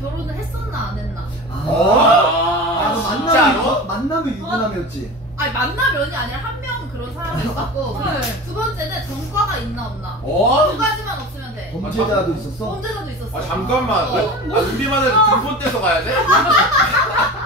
결혼을 했었나 안 했나. 아, 아, 아, 너 진짜로? 만남이 만남이 유부남이었지 아니 만나면이 아니라 한 명은 그런 사람이 있었고 두 번째는 전과가 있나 없나. 어? 두 가지만 없으면 돼. 범죄자도 있었어? 범죄자도 있었어. 아, 잠깐만. 아, 은비만 해도 등본 떼서 가야 돼?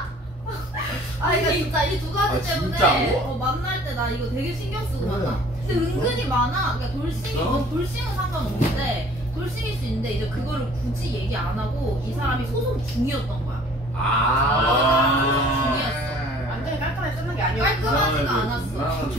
아니 그러니까 진짜 이 두 가지 아, 때문에 진짜로? 어, 만날 때 나 이거 되게 신경 쓰고 그래. 만나. 근데 은근히 많아. 그러니까 돌싱이 어, 돌싱은 상관없는데 돌싱일 수 있는데 이제 그거를 굳이 얘기 안 하고 이 사람이 소송 중이었던 거야. 아. 중이었어. 완전히 깔끔하게 끝난 게 아니었어. 깔끔하지가 않았어.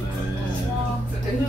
네.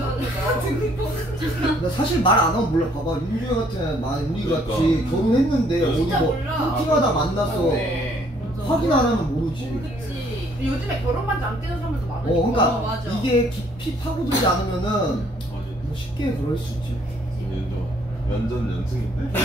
나 사실 말 안 하면 몰라 봐봐 윤주야 같은 나 우리 그러니까. 같이 결혼했는데 어디 진짜 뭐 몰라. 헌팅하다 만나서 네. 맞아. 확인 안 하면 모르지 그치. 요즘에 결혼 반지 안 끼는 사람들도 많으니까. 어 그러니까 어, 맞아. 이게 깊이 파고들지 않으면은 뭐 쉽게 그럴 수 있지 연전 연전 연승인데?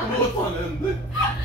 아무것도 안 했는데?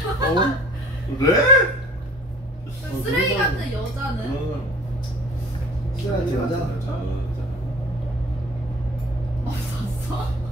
어? 그래? 쓰레기 같은 여자는 그거는 써야지 여자.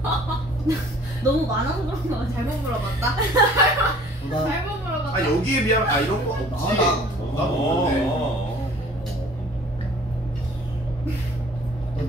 너무 많아서 그런 거 같아. 잘못 물어봤다. 나 잘못 물어봤다. 아 여기에 비하면 아 이런 거 없지. 나, 나. 나도 없는데.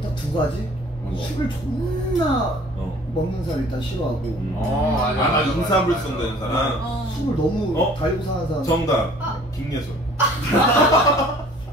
딱두 가지. 술을 존나 어. 먹는 사람 일단 싫어하고 음. 어, 맞아, 아, 맞아, 인사불성 맞아. 되는 사람. 어. 술을 너무 어? 달고 사는 사람. 정답. 김예솔.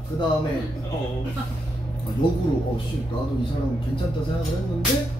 그 다음에 어. 역으로 어 씨 나도 이 사람 괜찮다 생각을 했는데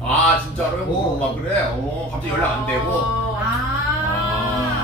뭐아 진짜로요? 어. 막 그래? 어 갑자기 연락 안 되고.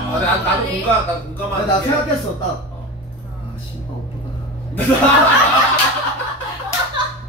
아. 아, 나, 나도 공감, 나 공감하는 나 게. 생각했어 딱. 아 씨발 오빠다.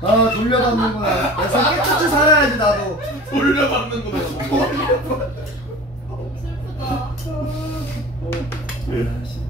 아 돌려받는구나. 그래서 깨끗이 살아야지 나도. 돌려받는구나. 슬프다.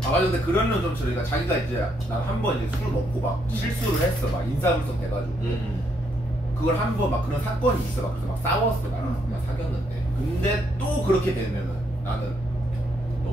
아 맞아 근데 그런 놈좀 저리가 자기가 이제 난 한 번 이제 술 먹고 막 실수를 했어 막 인사불성 돼가지고 음. 그걸 한 번 막 그런 사건이 있어 막 그래서 막 싸웠어 나랑 그냥 사귀었는데 근데 또 그렇게 되면은 나는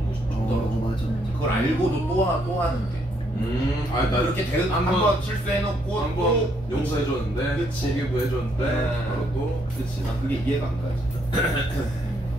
너무 좀어 떨어져 맞아. 그걸 알고도 또, 하, 또 하는 게 음. 아, 나 이렇게 한 한번 번- 실수해놓고 한번 또 용서해줬는데, 그치. 고기부 해줬는데, 네. 그러고, 그치 난 그게 이해가 안 가지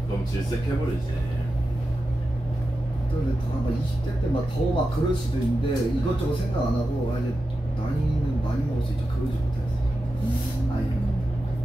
너무 질색해버리지. 근데 다막 20대 때 막 더 막 그럴 수도 있는데 이것저것 생각 안 하고 아 이제 나이는 많이 먹어서 이제 그러지 못했어. 아예.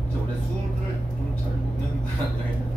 진짜 원래 술을 좀 잘 먹는 사람이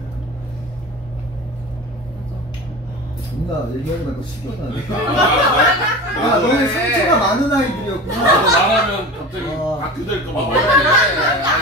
존나 얘기하고 나니까 숙연하네. 아, 야 너네 상처가 많은 나도 아이들이었구나. 말하면 갑자기 어. 다큐될까 봐. 아, 말 그래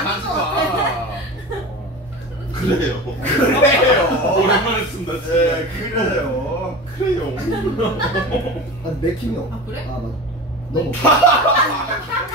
하지 마 그래요. 그래요 오랜만에 쓴다, 진짜. 네 그래요. 그래요. 아 맥힘이 없. 아, 그래? 아 맞. 너무.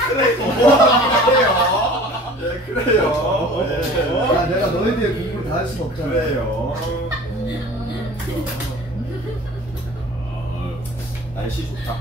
그래요. 예 그래요. 예. 야 내가 너에 대해 공부를 다할순 없잖아. 그래요. 아, 날씨 좋다.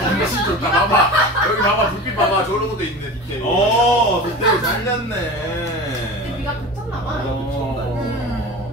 날씨 좋다 봐봐 여기 봐봐 불빛 봐봐 저런 것도 있네 디테일 어, 그때 살렸네. 비가 그쳤나 봐. 어.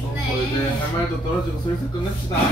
뭐 네. 이제 할 말도 떨어지고 슬슬 끝냅시다.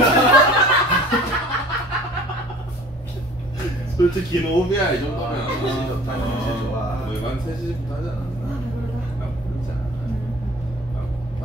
솔직히 노비야 이 정도면. 날씨 좋다, 날씨 좋아. 뭐한 3시부터 하지 않았나? 나쁘지 않아.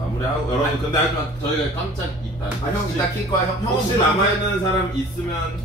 마무리하고 여러분 근데 하지만 저희가 깜짝 있다. 아형 이따 킬 거야 형 혹시 무조건 남아 있는 사람 있으면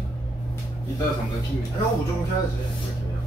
이따가 잠깐 킵니다. 형 무조건 켜야지. 그냥.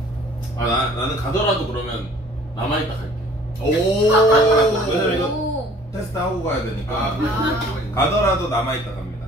아 나, 나는 가더라도 그러면 남아 있다 갈게. 오 왜냐면 이거 오. 테스트 하고 가야 되니까. 아, 가더라도 남아 있다 갑니다.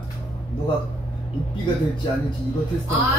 너가 웃비가 될지 아닐지 이거 테스트. 아,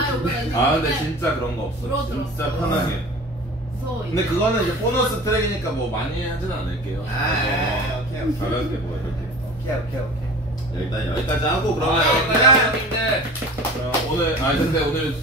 아 근데 진짜 그런 거 없어. 들어. 진짜 편하게. 무서워. 근데 그거는 이제 보너스 트랙이니까 뭐 많이 하진 않을게요. 아, 오케이, 오케이. 가볍게 뭐 이렇게. 오케이 오케이 오케이. 일단 여기까지 하고 그러면 아, 어, 오늘 아 근데 오늘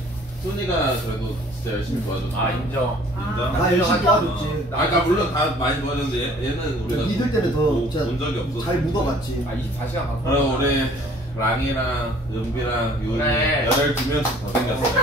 소니가 그래도 진짜 열심히 도와줬어. 아 인정 인정. 나 열심히 도와줬지. 아, 그러니까 물론 다 많이 도와줬는데 얘, 얘는 우리가 니들 때문에 더본 진짜 본 적이 없었어. 잘 묻어갔지. 아 24시간 방송 그리고 우리 랑이랑 은비랑 요리 그래. 12명씩 더 생겼어요.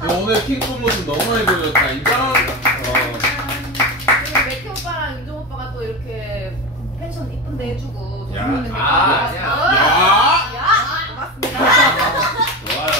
그리고 오늘 킹콩 모습 너무 많이 보여줬다. 인정? 어. 그리고 맥키 오빠랑 윤종 오빠가 또 이렇게 펜션 이쁜데 해주고 야. 아, 또 야. 야. 야. 맞습니다. 좋아요.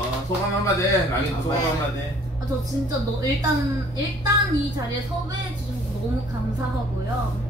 어, 소감 한마디 해. 랑이도 소감 한마디 해. 아, 저 진짜 너 일단 일단 이 자리에 섭외해 주셔서 너무 감사하고요.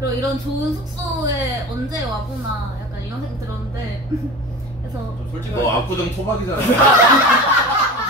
그리고 이런 좋은 숙소에 언제 와보나 약간 이런 생각 들었는데 그래서 솔직하게 너 압구정 토박이잖아.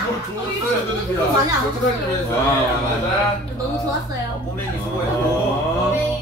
뭘 좋았어요, 어, 많이 안 와. 맞아 너무 좋았어요. 꼬맹이 어. 수고했고 네, 수고했다.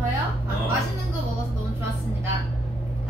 저요? 아, 어. 맛있는 거 먹어서 너무 좋았습니다.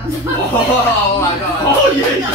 어 맞아 맞아 어, 예, 예, 예. 어,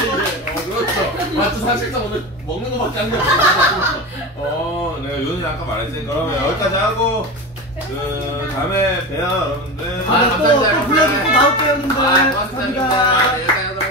그렇죠. 맞죠. 사실상 오늘 먹는 거밖에 안 됐어. 어, 내가 요는 아까 말했으니까 그러면 여기까지 하고, 그, 다음에 봬요, 여러분들. 아, 아, 또, 감사합니다, 또또 나올게요, 형님들. 아 감사합니다.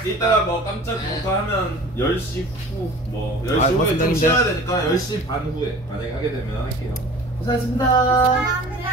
이따가 뭐 깜짝 녹화 하면 10시 후, 뭐, 10시 아, 후에 좀 쉬어야 되니까 10시 반 후에 만약에 하게 되면 할게요. 고생하셨습니다. 감사합니다.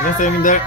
안녕하세요 형님들.